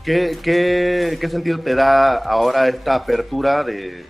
¿Qué, qué, sentido te da ahora esta apertura de,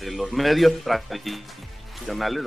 de los medios tradicionales? A mí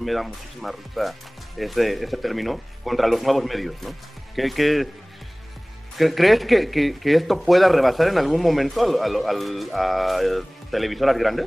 me da muchísima risa ese, ese término, contra los nuevos medios, ¿no? ¿Qué, crees que, esto pueda rebasar en algún momento a, televisoras grandes?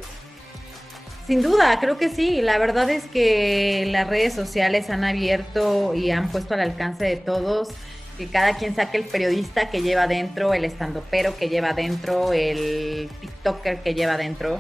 Sin duda, creo que sí. La verdad es que las redes sociales han abierto y han puesto al alcance de todos que cada quien saque el periodista que lleva dentro, el estandopero que lleva dentro, el TikToker que lleva dentro.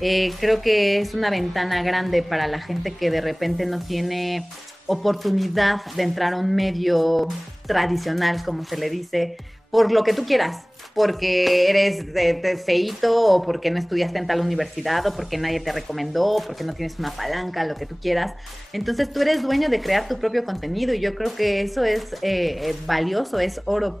Eh, creo que es una ventana grande para la gente que de repente no tiene oportunidad de entrar a un medio tradicional, como se le dice, por lo que tú quieras, porque eres de, feito o porque no estudiaste en tal universidad o porque nadie te recomendó o porque no tienes una palanca, lo que tú quieras. Entonces tú eres dueño de crear tu propio contenido y yo creo que eso es eh, valioso, es oro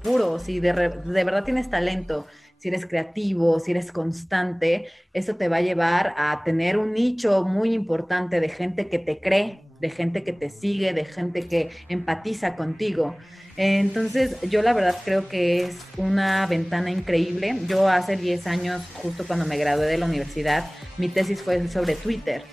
puro. Si de, de verdad tienes talento si eres creativo, si eres constante, eso te va a llevar a tener un nicho muy importante de gente que te cree, de gente que te sigue, de gente que empatiza contigo. Entonces, yo la verdad creo que es una ventana increíble. Yo hace 10 años, justo cuando me gradué de la universidad, mi tesis fue sobre Twitter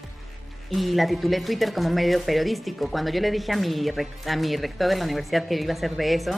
y la titulé Twitter como medio periodístico. Cuando yo le dije a mi, a mi rector de la universidad que iba a hacer de eso,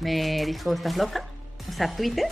me dijo, ¿estás loca? O sea, Twitter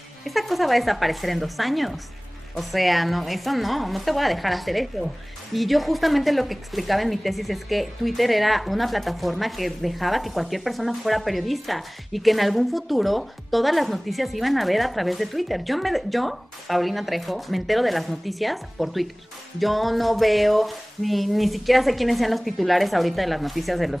esa cosa va a desaparecer en dos años. O sea, no, eso no, no te voy a dejar hacer eso. Y yo justamente lo que explicaba en mi tesis es que Twitter era una plataforma que dejaba que cualquier persona fuera periodista y que en algún futuro todas las noticias iban a ver a través de Twitter. Yo, me, yo Paulina Trejo, me entero de las noticias por Twitter. Yo no veo, ni, ni siquiera sé quiénes sean los titulares ahorita de las noticias de los,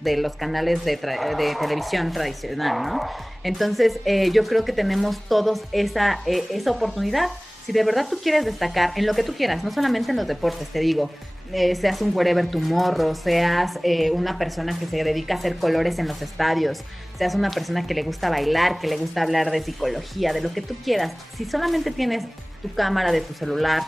de los canales de, de televisión tradicional, ¿no? Entonces, eh, yo creo que tenemos todos esa, eh, esa oportunidad si de verdad tú quieres destacar en lo que tú quieras, no solamente en los deportes, te digo, eh, seas un wherever tomorrow, seas eh, una persona que se dedica a hacer colores en los estadios, seas una persona que le gusta bailar, que le gusta hablar de psicología, de lo que tú quieras, si solamente tienes tu cámara de tu celular,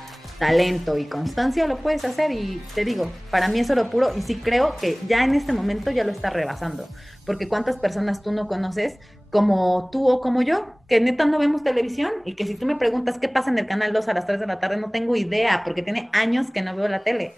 talento y constancia, lo puedes hacer. Y te digo, para mí es oro puro y sí creo que ya en este momento ya lo está rebasando, porque cuántas personas tú no conoces como tú o como yo, que neta no vemos televisión y que si tú me preguntas qué pasa en el canal 2 a las 3 de la tarde, no tengo idea, porque tiene años que no veo la tele.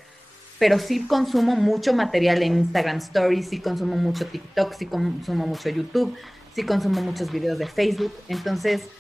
Pero sí consumo mucho material en Instagram Stories, sí consumo mucho TikTok, sí consumo mucho YouTube, sí consumo muchos videos de Facebook. Entonces,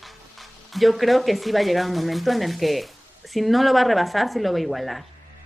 yo creo que sí va a llegar un momento en el que si no lo va a rebasar, sí lo va a igualar.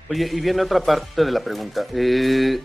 Oye, y viene otra parte de la pregunta. Eh,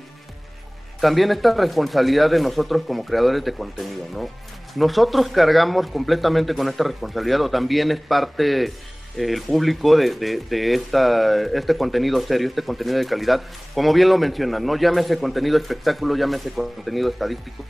también esta responsabilidad de nosotros como creadores de contenido, ¿no? Nosotros cargamos completamente con esta responsabilidad o también es parte eh, el público de, esta, este contenido serio, este contenido de calidad, como bien lo mencionan, ¿no? Llámese contenido espectáculo, llámese contenido estadístico.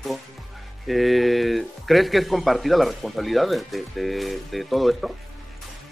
Eh, ¿Crees que es compartida la responsabilidad de, todo esto?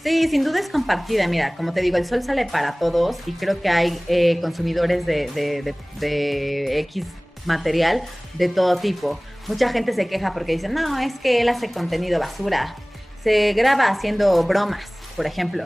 Sí, sin duda es compartida. Mira, como te digo, el sol sale para todos y creo que hay eh, consumidores de, de X material de todo tipo mucha gente se queja porque dicen, no, es que él hace contenido basura. Se graba haciendo bromas, por ejemplo.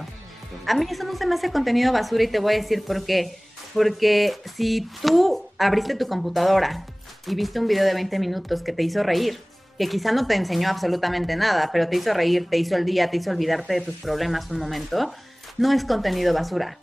A mí eso no se me hace contenido basura y te voy a decir por qué. Porque si tú abriste tu computadora y viste un video de 20 minutos que te hizo reír, que quizá no te enseñó absolutamente nada, pero te hizo reír, te hizo el día, te hizo olvidarte de tus problemas un momento, no es contenido basura.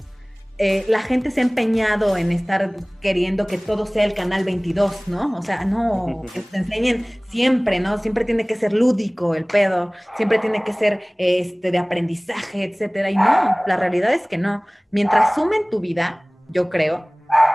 Eh, la gente se ha empeñado en estar queriendo que todo sea el canal 22, ¿no? O sea, no, que te enseñen siempre, ¿no? Siempre tiene que ser lúdico el pedo, siempre tiene que ser este, de aprendizaje, etcétera. Y no, la realidad es que no. Mientras sume en tu vida, yo creo,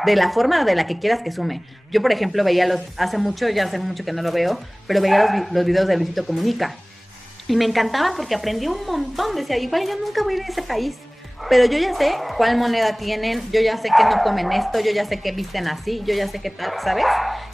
de la forma de la que quieras que sume. Yo, por ejemplo, veía los, hace mucho, ya hace mucho que no lo veo, pero veía los, los videos de Luisito Comunica. Y me encantaba porque aprendí un montón. Decía, igual yo nunca voy a ir a ese país pero yo ya sé cuál moneda tienen, yo ya sé que no comen esto, yo ya sé que visten así, yo ya sé qué tal, ¿sabes?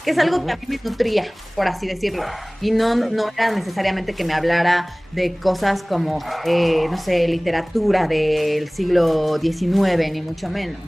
Que es algo que a mí me nutría, por así decirlo. Y no, no era necesariamente que me hablara de cosas como, eh, no sé, literatura del siglo XIX, ni mucho menos.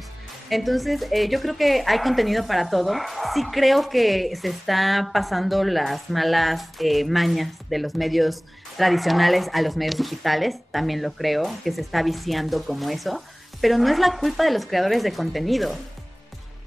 Entonces, eh, yo creo que hay contenido para todo. Sí creo que se está pasando las malas eh, mañas de los medios tradicionales a los medios digitales, también lo creo, que se está viciando como eso, pero no es la culpa de los creadores de contenido,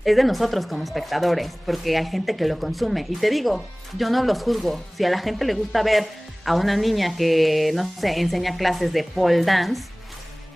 es de nosotros como espectadores, porque hay gente que lo consume. Y te digo, yo no los juzgo. Si a la gente le gusta ver a una niña que, no sé, enseña clases de pole dance,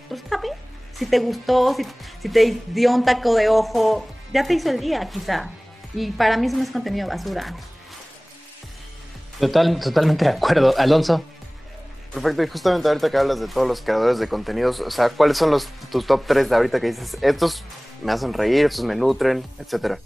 pues está bien. Si te gustó, si, si te dio un taco de ojo, ya te hizo el día, quizá. Y para mí eso no es contenido basura. Total, totalmente de acuerdo. Alonso. Perfecto, y justamente ahorita que hablas de todos los creadores de contenidos, o sea, ¿cuáles son los tus top 3 de ahorita que dices, estos me hacen reír, estos me nutren, etcétera?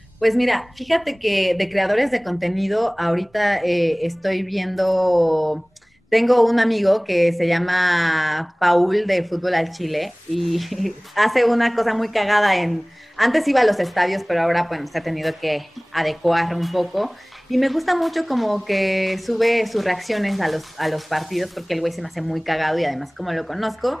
Pues mira, fíjate que de creadores de contenido, ahorita eh, estoy viendo, tengo un amigo que se llama Paul de Fútbol al Chile y hace una cosa muy cagada en, antes iba a los estadios, pero ahora pues se ha tenido que adecuar un poco y me gusta mucho como que sube sus reacciones a los, a los partidos, porque el güey se me hace muy cagado y además como lo conozco,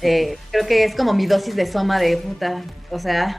eh, creo que es como mi dosis de soma de puta, o sea,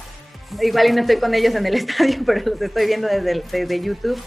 igual y no estoy con ellos en el estadio, pero los estoy viendo desde, desde YouTube.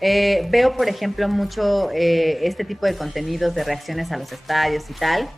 Eh, veo, por ejemplo, mucho eh, este tipo de contenidos de reacciones a los estadios y tal.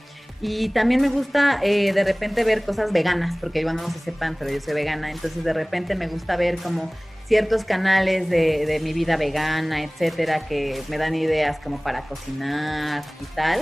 Y también me gusta de repente ver cosas veganas, porque igual no se sepan, pero yo soy vegana, entonces de repente me gusta ver como ciertos canales de, mi vida vegana, etcétera, que me dan ideas como para cocinar y tal.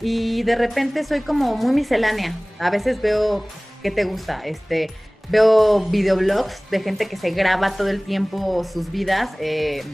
Y de repente soy como muy miscelánea. A veces veo qué te gusta. Este, veo videoblogs de gente que se graba todo el tiempo sus vidas. Eh,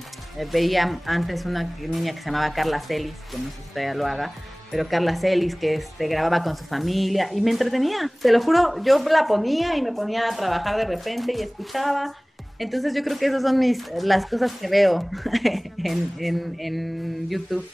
veía antes una niña que se llamaba Carla Celis, que no sé si usted lo haga, pero Carla Celis que este, grababa con su familia y me entretenía. Te lo juro, yo la ponía y me ponía a trabajar de repente y escuchaba entonces yo creo que esas son mis, las cosas que veo en, YouTube.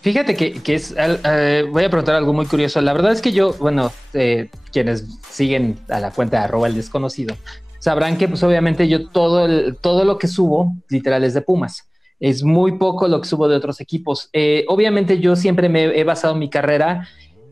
Fíjate que, es, eh, voy a preguntar algo muy curioso. La verdad es que yo, bueno, eh, quienes siguen a la cuenta de arroba el desconocido, sabrán que pues obviamente yo todo, todo lo que subo literal es de Pumas. Es muy poco lo que subo de otros equipos. Eh, obviamente yo siempre me he basado mi carrera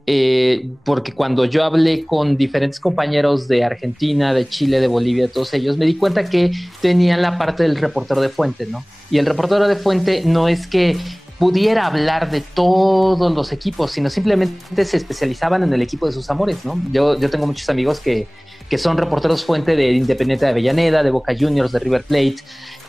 eh, porque cuando yo hablé con diferentes compañeros de Argentina, de Chile, de Bolivia, todos ellos, me di cuenta que tenían la parte del reportero de fuente, ¿no? Y el reportero de fuente no es que pudiera hablar de todos los equipos, sino simplemente se especializaban en el equipo de sus amores, ¿no? Yo, yo tengo muchos amigos que, que son reporteros fuente de Independiente de Avellaneda, de Boca Juniors, de River Plate,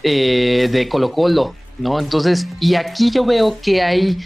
eh, de Colo Colo, ¿no? Entonces, y aquí yo veo que hay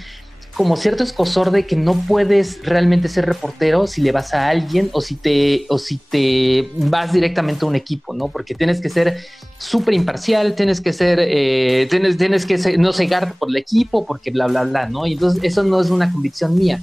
como cierto escosor de que no puedes realmente ser reportero si le vas a alguien o si te, o si te vas directamente a un equipo, ¿no? Porque tienes que ser súper imparcial, tienes que ser, eh, tienes, tienes que no cegarte por el equipo, porque bla, bla, bla, ¿no? Y entonces eso no es una convicción mía.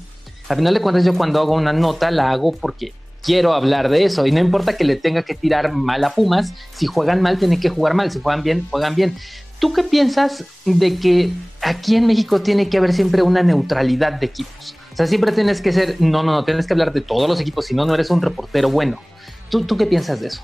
Al final de cuentas, yo cuando hago una nota la hago porque quiero hablar de eso y no importa que le tenga que tirar mal a Pumas, si juegan mal, tienen que jugar mal, si juegan bien, juegan bien. ¿Tú qué piensas de que aquí en México tiene que haber siempre una neutralidad de equipos? O sea, siempre tienes que ser, no, no, no, tienes que hablar de todos los equipos, si no, no eres un reportero bueno. ¿Tú, ¿Tú qué piensas de eso?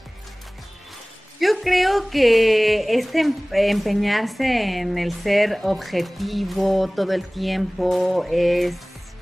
Yo creo que este em, empeñarse en el ser objetivo todo el tiempo es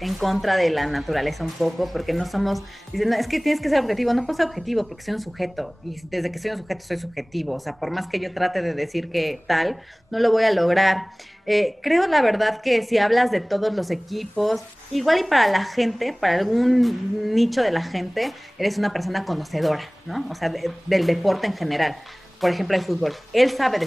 en contra de la naturaleza un poco, porque no somos, dicen, es que tienes que ser objetivo, no puedo ser objetivo porque soy un sujeto, y desde que soy un sujeto soy subjetivo, o sea, por más que yo trate de decir que tal, no lo voy a lograr. Eh, creo la verdad que si hablas de todos los equipos, igual y para la gente, para algún nicho de la gente, eres una persona conocedora, ¿no? O sea, del deporte en general. Por ejemplo, el fútbol. Él sabe de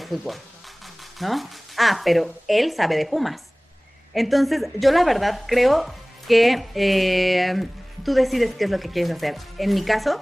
fútbol, ¿no? Ah, pero él sabe de Pumas. Entonces, yo la verdad creo que eh, tú decides qué es lo que quieres hacer. En mi caso,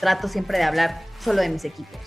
trato siempre de hablar solo de mis equipos.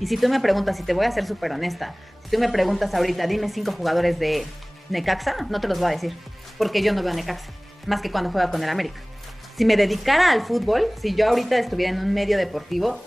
Y si tú me preguntas, si te voy a ser súper honesta, si tú me preguntas ahorita, dime cinco jugadores de Necaxa, no te los voy a decir, porque yo no veo Necaxa, más que cuando juega con el América. Si me dedicara al fútbol, si yo ahorita estuviera en un medio deportivo,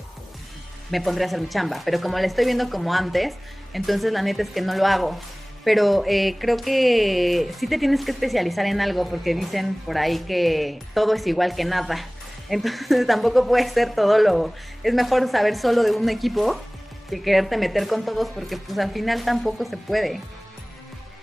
me pondría a hacer mi chamba, pero como la estoy viendo como antes, entonces la neta es que no lo hago pero eh, creo que sí te tienes que especializar en algo porque dicen por ahí que todo es igual que nada. Entonces tampoco puede ser todo lo... Es mejor saber solo de un equipo que quererte meter con todos porque pues al final tampoco se puede.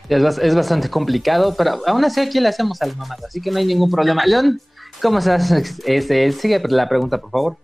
Es, bastante complicado, pero aún así aquí le hacemos al mamado, así que no hay ningún problema. León, ¿cómo estás? Este, sigue la pregunta, por favor.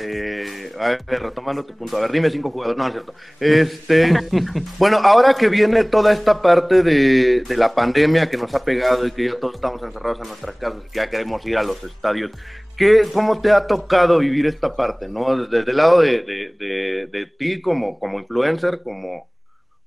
Eh, a ver, retomando tu punto, a ver, dime cinco jugadores, no, es cierto. Este, bueno, ahora que viene toda esta parte de, la pandemia que nos ha pegado y que ya todos estamos encerrados en nuestras casas y que ya queremos ir a los estadios, ¿qué, ¿cómo te ha tocado vivir esta parte, no? Desde el lado de, ti como, como influencer, como,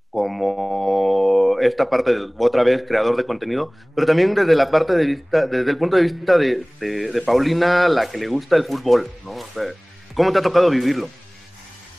como esta parte de, otra vez creador de contenido, pero también desde la parte de vista, desde el punto de vista de, de Paulina, la que le gusta el fútbol, ¿no? O sea, ¿Cómo te ha tocado vivirlo?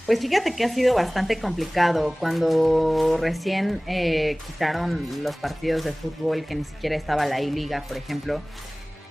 Pues fíjate que ha sido bastante complicado. Cuando recién eh, quitaron los partidos de fútbol, que ni siquiera estaba la I-Liga, por ejemplo,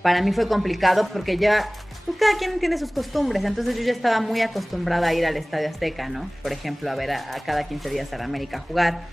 para mí fue complicado porque ya, pues cada quien tiene sus costumbres. Entonces yo ya estaba muy acostumbrada a ir al Estadio Azteca, ¿no? Por ejemplo, a ver a, cada 15 días a la América jugar.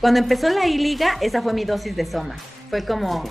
Cuando empezó la I-Liga, esa fue mi dosis de soma. Fue como,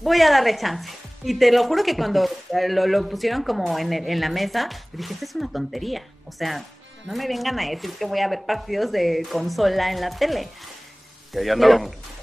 voy a darle chance. Y te lo juro que cuando eh, lo, pusieron como en, en la mesa, dije, esto es una tontería. O sea, no me vengan a decir que voy a ver partidos de consola en la tele.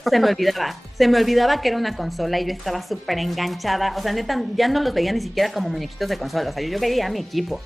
Se me olvidaba, se me olvidaba que era una consola y yo estaba súper enganchada. O sea, neta, ya no los veía ni siquiera como muñequitos de consola. O sea, yo veía a mi equipo.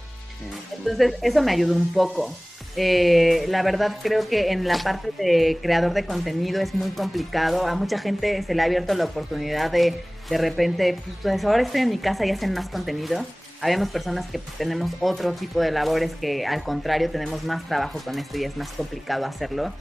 Entonces, eso me ayudó un poco. Eh, la verdad creo que en la parte de creador de contenido es muy complicado. A mucha gente se le ha abierto la oportunidad de de repente, pues, pues ahora estoy en mi casa y hacen más contenido. Habemos personas que pues, tenemos otro tipo de labores que al contrario tenemos más trabajo con esto y es más complicado hacerlo.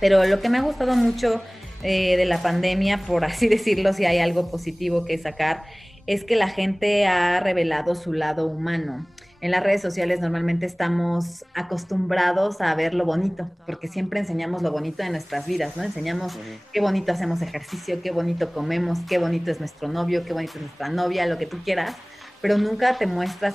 Pero lo que me ha gustado mucho eh, de la pandemia, por así decirlo, si hay algo positivo que sacar, es que la gente ha revelado su lado humano en las redes sociales normalmente estamos acostumbrados a ver lo bonito, porque siempre enseñamos lo bonito de nuestras vidas, ¿no? Enseñamos qué bonito hacemos ejercicio, qué bonito comemos, qué bonito es nuestro novio, qué bonito es nuestra novia, lo que tú quieras, pero nunca te muestras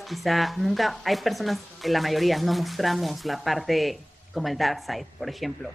quizá, nunca, hay personas, la mayoría, no mostramos la parte como el dark side, por ejemplo.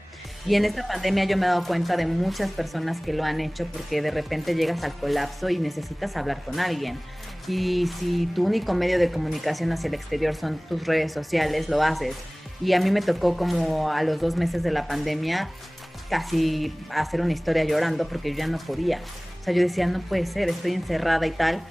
Y en esta pandemia yo me he dado cuenta de muchas personas que lo han hecho porque de repente llegas al colapso y necesitas hablar con alguien y si tu único medio de comunicación hacia el exterior son tus redes sociales, lo haces. Y a mí me tocó como a los dos meses de la pandemia casi hacer una historia llorando porque yo ya no podía. O sea, yo decía, no puede ser, estoy encerrada y tal.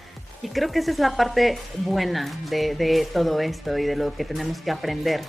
Y creo que esa es la parte buena de, todo esto y de lo que tenemos que aprender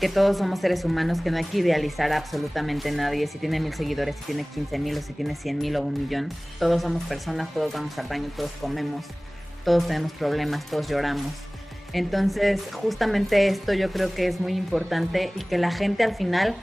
que todos somos seres humanos, que no hay que idealizar a absolutamente nadie, si tiene mil seguidores, si tiene 15 mil o si tiene 100 mil o un millón. Todos somos personas, todos vamos al baño, todos comemos, todos tenemos problemas, todos lloramos. Entonces, justamente esto yo creo que es muy importante y que la gente al final,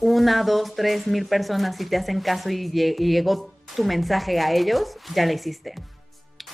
una, dos, tres mil personas, si te hacen caso y, llegó tu mensaje a ellos, ya lo hiciste,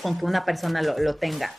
con que una persona lo, lo tenga.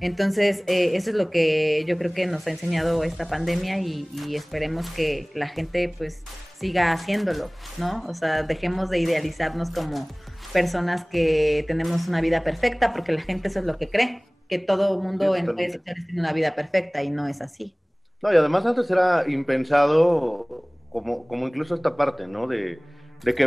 Entonces, eh, eso es lo que yo creo que nos ha enseñado esta pandemia y, esperemos que la gente pues siga haciéndolo, ¿no? O sea, dejemos de idealizarnos como personas que tenemos una vida perfecta, porque la gente eso es lo que cree, que todo mundo en redes sociales tiene una vida perfecta y no es así. No, y además antes era impensado, como, como incluso esta parte, ¿no? De, de que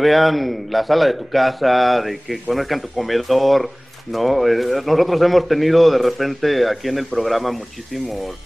vean la sala de tu casa, de que conozcan tu comedor, ¿no? Eh, nosotros hemos tenido de repente aquí en el programa muchísimos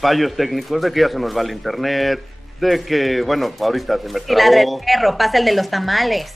fallos técnicos de que ya se nos va el internet, de que, bueno, ahorita se me trabó. Y la del perro, pasa el de los tamales.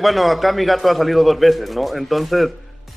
bueno, acá mi gato ha salido dos veces, ¿no? Entonces,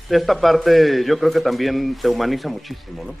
esta parte yo creo que también te humaniza muchísimo, ¿no?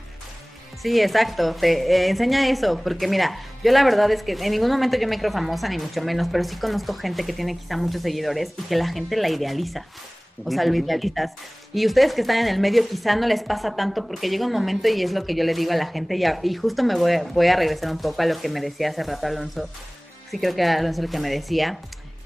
Sí, exacto, te eh, enseña eso, porque mira, yo la verdad es que en ningún momento yo me creo famosa, ni mucho menos, pero sí conozco gente que tiene quizá muchos seguidores y que la gente la idealiza o sea, lo idealizas. Y ustedes que están en el medio quizá no les pasa tanto porque llega un momento y es lo que yo le digo a la gente y, y justo me voy, voy, a regresar un poco a lo que me decía hace rato Alonso, sí creo que era Alonso el que me decía,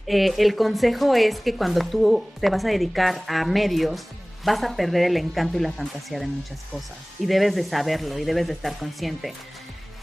eh, el consejo es que cuando tú te vas a dedicar a medios, vas a perder el encanto y la fantasía de muchas cosas y debes de saberlo y debes de estar consciente.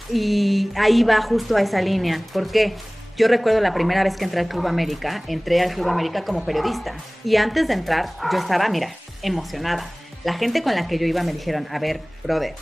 Y ahí va justo a esa línea. ¿Por qué? Yo recuerdo la primera vez que entré al Club América, entré al Club América como periodista. Y antes de entrar, yo estaba, mira, emocionada. La gente con la que yo iba me dijeron, a ver, brother,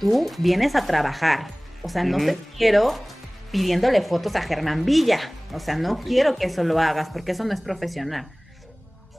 tú vienes a trabajar. O sea, no te quiero pidiéndole fotos a Germán Villa. O sea, no quiero que eso lo hagas porque eso no es profesional.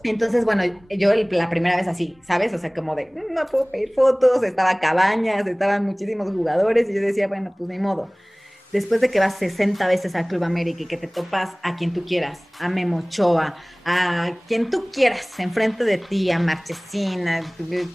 Entonces, bueno, yo la primera vez así, ¿sabes? O sea, como de, no puedo pedir fotos, estaba Cabañas, estaban muchísimos jugadores y yo decía, bueno, pues ni modo después de que vas 60 veces al Club América y que te topas a quien tú quieras, a Memo Ochoa, a quien tú quieras, enfrente de ti, a Marchesina,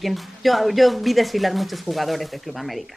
quien, yo, yo vi desfilar muchos jugadores del Club América.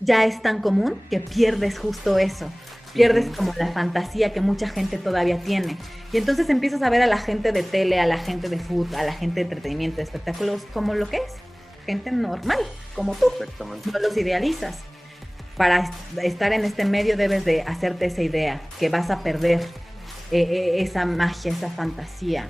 Ya es tan común que pierdes justo eso, pierdes como la fantasía que mucha gente todavía tiene. Y entonces empiezas a ver a la gente de tele, a la gente de fútbol, a la gente de entretenimiento, de espectáculos, como lo que es, gente normal, como tú. No los idealizas para estar en este medio debes de hacerte esa idea, que vas a perder eh, eh, esa magia, esa fantasía.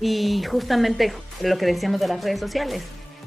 Y justamente lo que decíamos de las redes sociales,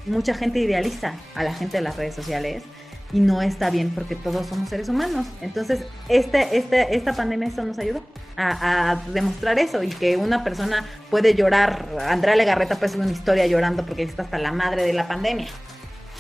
mucha gente idealiza a la gente de las redes sociales y no está bien porque todos somos seres humanos. Entonces, este, este, esta pandemia eso nos ayudó a, demostrar eso y que una persona puede llorar. Andrea Legarreta puede subir una historia llorando porque está hasta la madre de la pandemia.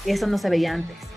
Eso no se veía antes.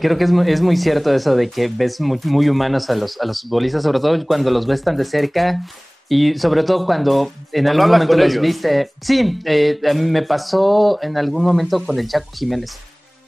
Creo que es muy, es muy cierto eso de que ves muy, muy, humanos a los, a los futbolistas, sobre todo cuando los ves tan de cerca y sobre todo cuando en algún momento los viste. Sí, eh, me pasó en algún momento con el Chaco Jiménez.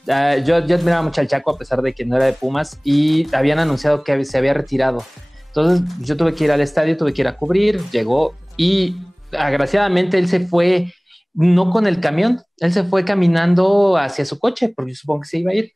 Uh, yo, yo admiraba mucho al Chaco a pesar de que no era de Pumas y habían anunciado que se había retirado. Entonces yo tuve que ir al estadio, tuve que ir a cubrir, llegó y agraciadamente él se fue no con el camión, él se fue caminando hacia su coche, porque yo supongo que se iba a ir.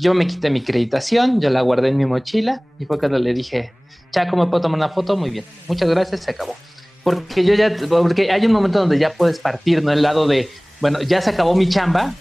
Yo me quité mi acreditación, yo la guardé en mi mochila y fue cuando le dije, Chaco, ¿me puedo tomar una foto? Muy bien, muchas gracias, se acabó. Porque yo ya, porque hay un momento donde ya puedes partir, ¿no? El lado de, bueno, ya se acabó mi chamba,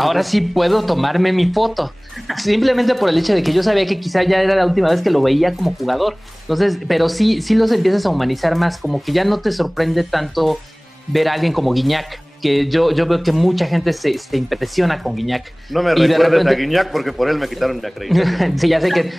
ahora sí. puedo tomarme mi foto. Simplemente por el hecho de que yo sabía que quizá ya era la última vez que lo veía como jugador. Entonces, pero sí, sí los empiezas a humanizar más, como que ya no te sorprende tanto ver a alguien como Guiñac, que yo, yo veo que mucha gente se, se impresiona con Guiñac. No me recuerdes a Guiñac porque por él me quitaron la acreditación. sí, ya sé que...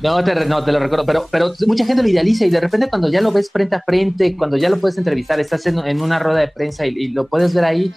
No te, no, te lo recuerdo, pero, pero mucha gente lo idealiza y de repente cuando ya lo ves frente a frente, cuando ya lo puedes entrevistar, estás en, en una rueda de prensa y, lo puedes ver ahí,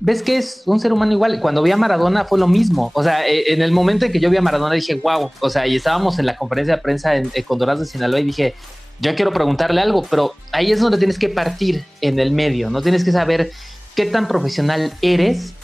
ves que es un ser humano igual. Cuando vi a Maradona fue lo mismo. O sea, eh, en el momento en que yo vi a Maradona dije, wow, o sea, y estábamos en la conferencia de prensa en, con Dorados de Sinaloa y dije, yo quiero preguntarle algo, pero ahí es donde tienes que partir en el medio, no tienes que saber qué tan profesional eres.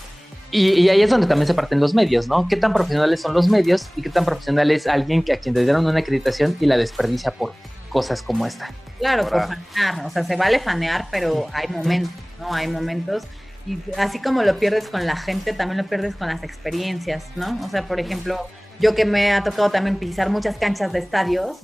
Y, ahí es donde también se parten los medios, ¿no? ¿Qué tan profesionales son los medios y qué tan profesional es alguien que a quien le dieron una acreditación y la desperdicia por cosas como esta. Claro, por fanear, o sea, se vale fanear, pero hay momentos, ¿no? Hay momentos y así como lo pierdes con la gente, también lo pierdes con las experiencias, ¿no? O sea, por ejemplo, yo que me ha tocado también pisar muchas canchas de estadios,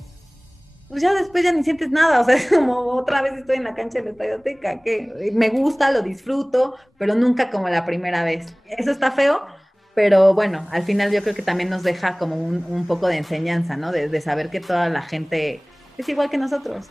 pues ya después ya ni sientes nada, o sea, es como otra vez estoy en la cancha del Estadio Azteca, que me gusta, lo disfruto, pero nunca como la primera vez. Eso está feo, pero bueno, al final yo creo que también nos deja como un, poco de enseñanza, ¿no? De, saber que toda la gente es igual que nosotros.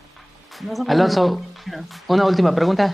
Alonso, una última pregunta.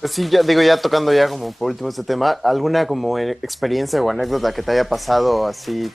Pues sí, ya digo, ya tocando ya como por último este tema, ¿alguna como experiencia o anécdota que te haya pasado así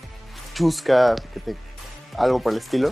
chusca, que te, algo por el estilo?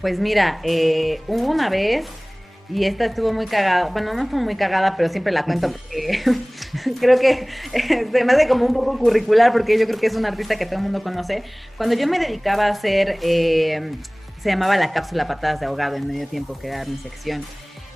Pues mira, eh, hubo una vez, y esta estuvo muy cagada, bueno, no estuvo muy cagada, pero siempre la cuento porque creo que se me hace como un poco curricular, porque yo creo que es un artista que todo el mundo conoce. Cuando yo me dedicaba a hacer, eh, se llamaba la cápsula patadas de ahogado en medio tiempo, que era mi sección.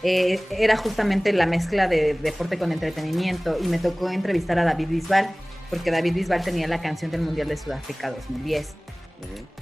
Eh, era justamente la mezcla de deporte con entretenimiento y me tocó entrevistar a David Bisbal, porque David Bisbal tenía la canción del Mundial de Sudáfrica 2010.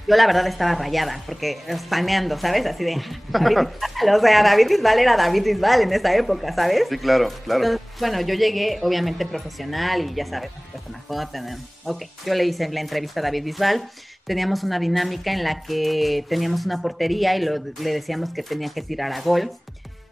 Yo la verdad estaba rayada, porque faneando, ¿sabes? Así de, o sea, David Bisbal era David Bisbal en esa época, ¿sabes? Sí, claro, claro. bueno, yo llegué obviamente profesional y ya sabes, pues puedo tener. Ok, yo le hice la entrevista a David Bisbal, teníamos una dinámica en la que teníamos una portería y le decíamos que tenía que tirar a gol.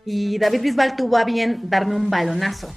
Y David Bisbal tuvo a bien darme un balonazo.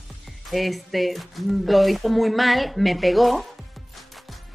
Este, lo hizo muy mal, me pegó,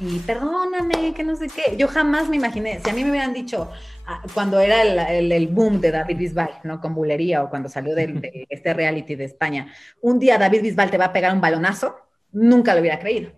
y perdóname, que no sé qué. Yo jamás me imaginé, si a mí me hubieran dicho ah, cuando era el, boom de David Bisbal, ¿no? Con bulería o cuando salió de, este reality de España, un día David Bisbal te va a pegar un balonazo, nunca lo hubiera creído.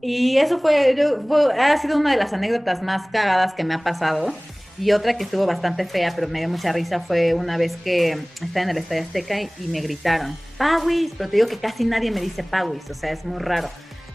Y eso fue, yo, ha sido una de las anécdotas más cagadas que me ha pasado. Y otra que estuvo bastante fea, pero me dio mucha risa, fue una vez que estaba en el Estadio Azteca y, y me gritaron, Pawis, pero te digo que casi nadie me dice Pawis, o sea, es muy raro.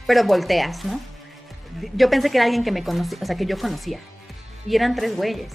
Pero volteas, ¿no? Yo pensé que era alguien que me conocía, o sea, que yo conocía. Y eran tres güeyes.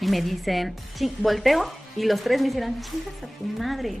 Y me dicen, volteo, y los tres me hicieron, chingas a tu madre.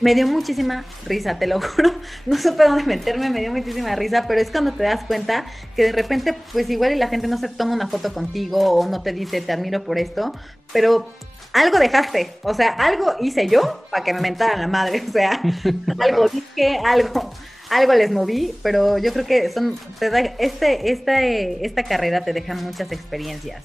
Me dio muchísima risa, te lo juro. No supe dónde meterme, me dio muchísima risa, pero es cuando te das cuenta que de repente, pues igual y la gente no se toma una foto contigo o no te dice, te admiro por esto, pero algo dejaste, o sea, algo hice yo para que me mentaran la madre, o sea, algo dije, algo, algo les moví, pero yo creo que son, te este, esta, esta carrera te deja muchas experiencias.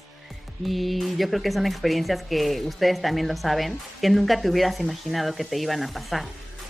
Y yo creo que son experiencias que ustedes también lo saben, que nunca te hubieras imaginado que te iban a pasar,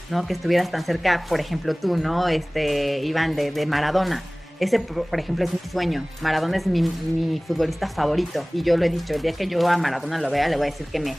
¿no? Que estuvieras tan cerca, por ejemplo, tú, ¿no? Este, Iván, de, de Maradona. Ese, por ejemplo, es mi sueño. Maradona es mi, mi, futbolista favorito. Y yo lo he dicho, el día que yo a Maradona lo vea, le voy a decir que me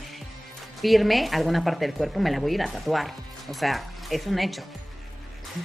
firme alguna parte del cuerpo, me la voy a ir a tatuar. O sea, es un hecho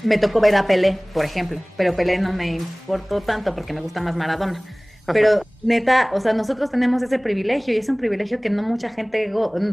me tocó ver a Pelé, por ejemplo, pero Pelé no me importó tanto porque me gusta más Maradona. Pero neta, o sea, nosotros tenemos ese privilegio y es un privilegio que no mucha gente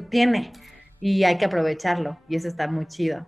tiene y hay que aprovecharlo y eso está muy chido.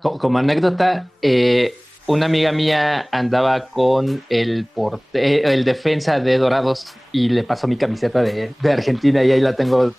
Como, anécdota, eh, una amiga mía andaba con el, porte, el defensa de Dorados y le pasó mi camiseta de, Argentina y ahí la tengo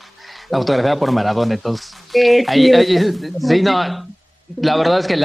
autografiada por Maradona. Entonces, sí, no, la verdad es que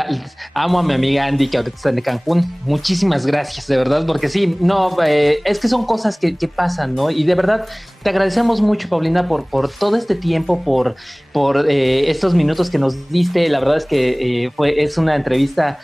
amo a mi amiga Andy, que ahorita está en Cancún. Muchísimas gracias, de verdad, porque sí, no, eh, es que son cosas que, pasan, ¿no? Y de verdad, te agradecemos mucho, Paulina, por, por todo este tiempo, por, por eh, estos minutos que nos diste. La verdad es que eh, fue, es una entrevista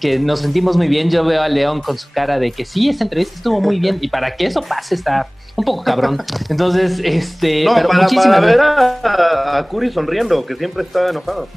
que nos sentimos muy bien. Yo veo a León con su cara de que sí, esta entrevista estuvo muy bien y para que eso pase está un poco cabrón. Entonces, este, no, pero para, muchísimas ver a, a, Curi sonriendo, que siempre está enojado.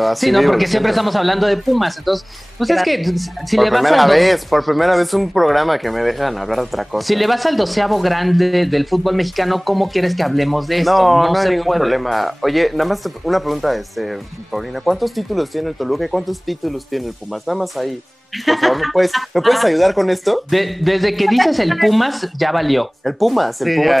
sí, no, porque siempre estamos hablando de Pumas, entonces, pues es que si por le vas primera vez, por primera vez un programa que me dejan hablar de otra cosa. Si le vas al doceavo grande del fútbol mexicano, ¿cómo quieres que hablemos de esto? No, no, hay ningún problema. Oye, nada más una pregunta, este, Paulina, ¿cuántos títulos tiene el Toluca y cuántos títulos tiene el Pumas? Nada más ahí. Por favor, ¿me puedes, ¿me puedes ayudar con esto? desde que dices el Pumas, ya valió. El Pumas, el, Pumas,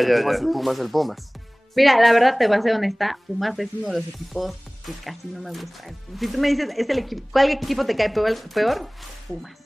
el Pumas, el Pumas, el Pumas. Mira, la verdad te voy a ser honesta, Pumas es uno de los equipos que casi no me gusta. Si tú me dices, es el equipo, ¿cuál equipo te cae peor? Pumas.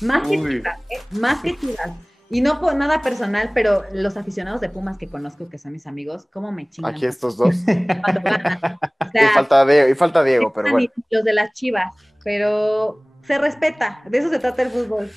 Más que Chivas, ¿eh? más que Chivas. Y no por nada personal, pero los aficionados de Pumas que conozco, que son mis amigos, ¿cómo me chingan? Aquí estos dos. y, falta Diego, y falta Diego, pero bueno. Los de las Chivas, pero se respeta, de eso se trata el fútbol.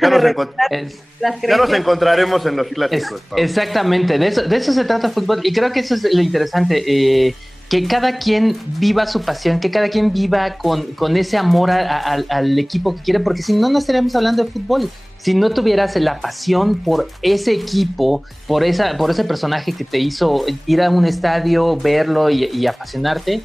ya, nos encontraremos en los clásicos. exactamente, de eso, de eso se trata el fútbol y creo que eso es lo interesante. Eh, que cada quien viva su pasión, que cada quien viva con, con ese amor al equipo que quiere, porque si no, no estaríamos hablando de fútbol. Si no tuvieras la pasión por ese equipo, por, esa, por ese personaje que te hizo ir a un estadio, verlo y, apasionarte,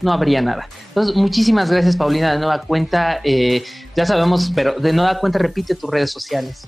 no habría nada. Entonces, muchísimas gracias, Paulina, de nueva cuenta. Eh, ya sabemos, pero de nueva cuenta, repite tus redes sociales.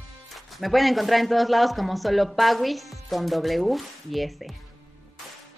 Me pueden encontrar en todos lados como solo Pawis con W y S.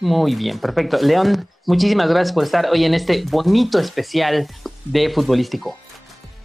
Muy bien, perfecto. León, muchísimas gracias por estar hoy en este bonito especial de futbolístico.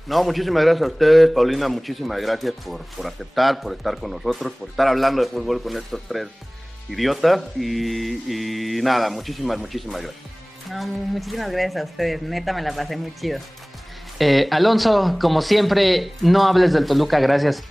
No, muchísimas gracias a ustedes, Paulina, muchísimas gracias por, aceptar, por estar con nosotros, por estar hablando de fútbol con estos tres idiotas y, nada, muchísimas, muchísimas gracias. No, muchísimas gracias a ustedes, neta me la pasé muy chido. Eh, Alonso, como siempre, no hables del Toluca, gracias.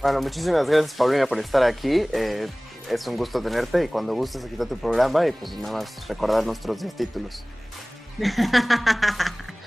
Bueno, muchísimas gracias Paulina por estar aquí. Eh, es un gusto tenerte y cuando gustes aquí está tu programa y pues nada más recordar nuestros 10 títulos.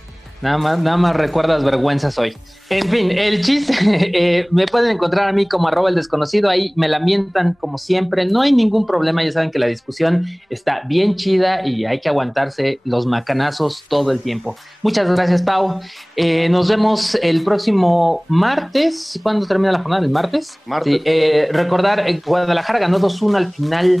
Nada más, nada más recuerdas vergüenzas hoy. En fin, el chiste, eh, me pueden encontrar a mí como arroba el desconocido, ahí me lamentan como siempre, no hay ningún problema, ya saben que la discusión está bien chida y hay que aguantarse los macanazos todo el tiempo. Muchas gracias, Pau. Eh, nos vemos el próximo martes. ¿Cuándo termina la jornada? ¿El martes? Martes. Eh, recordar, Guadalajara ganó 2-1 al final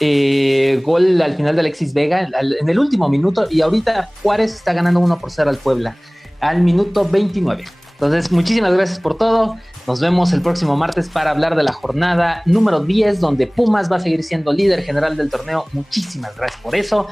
eh, gol al final de Alexis Vega en el último minuto y ahorita Juárez está ganando 1 por 0 al Puebla al minuto 29. Entonces, muchísimas gracias por todo. Nos vemos el próximo martes para hablar de la jornada número 10, donde Pumas va a seguir siendo líder general del torneo. Muchísimas gracias por eso.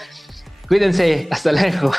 Cuídense, hasta luego.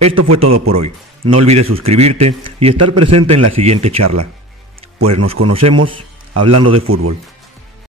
Esto fue todo por hoy. No olvides suscribirte y estar presente en la siguiente charla, pues nos conocemos hablando de fútbol.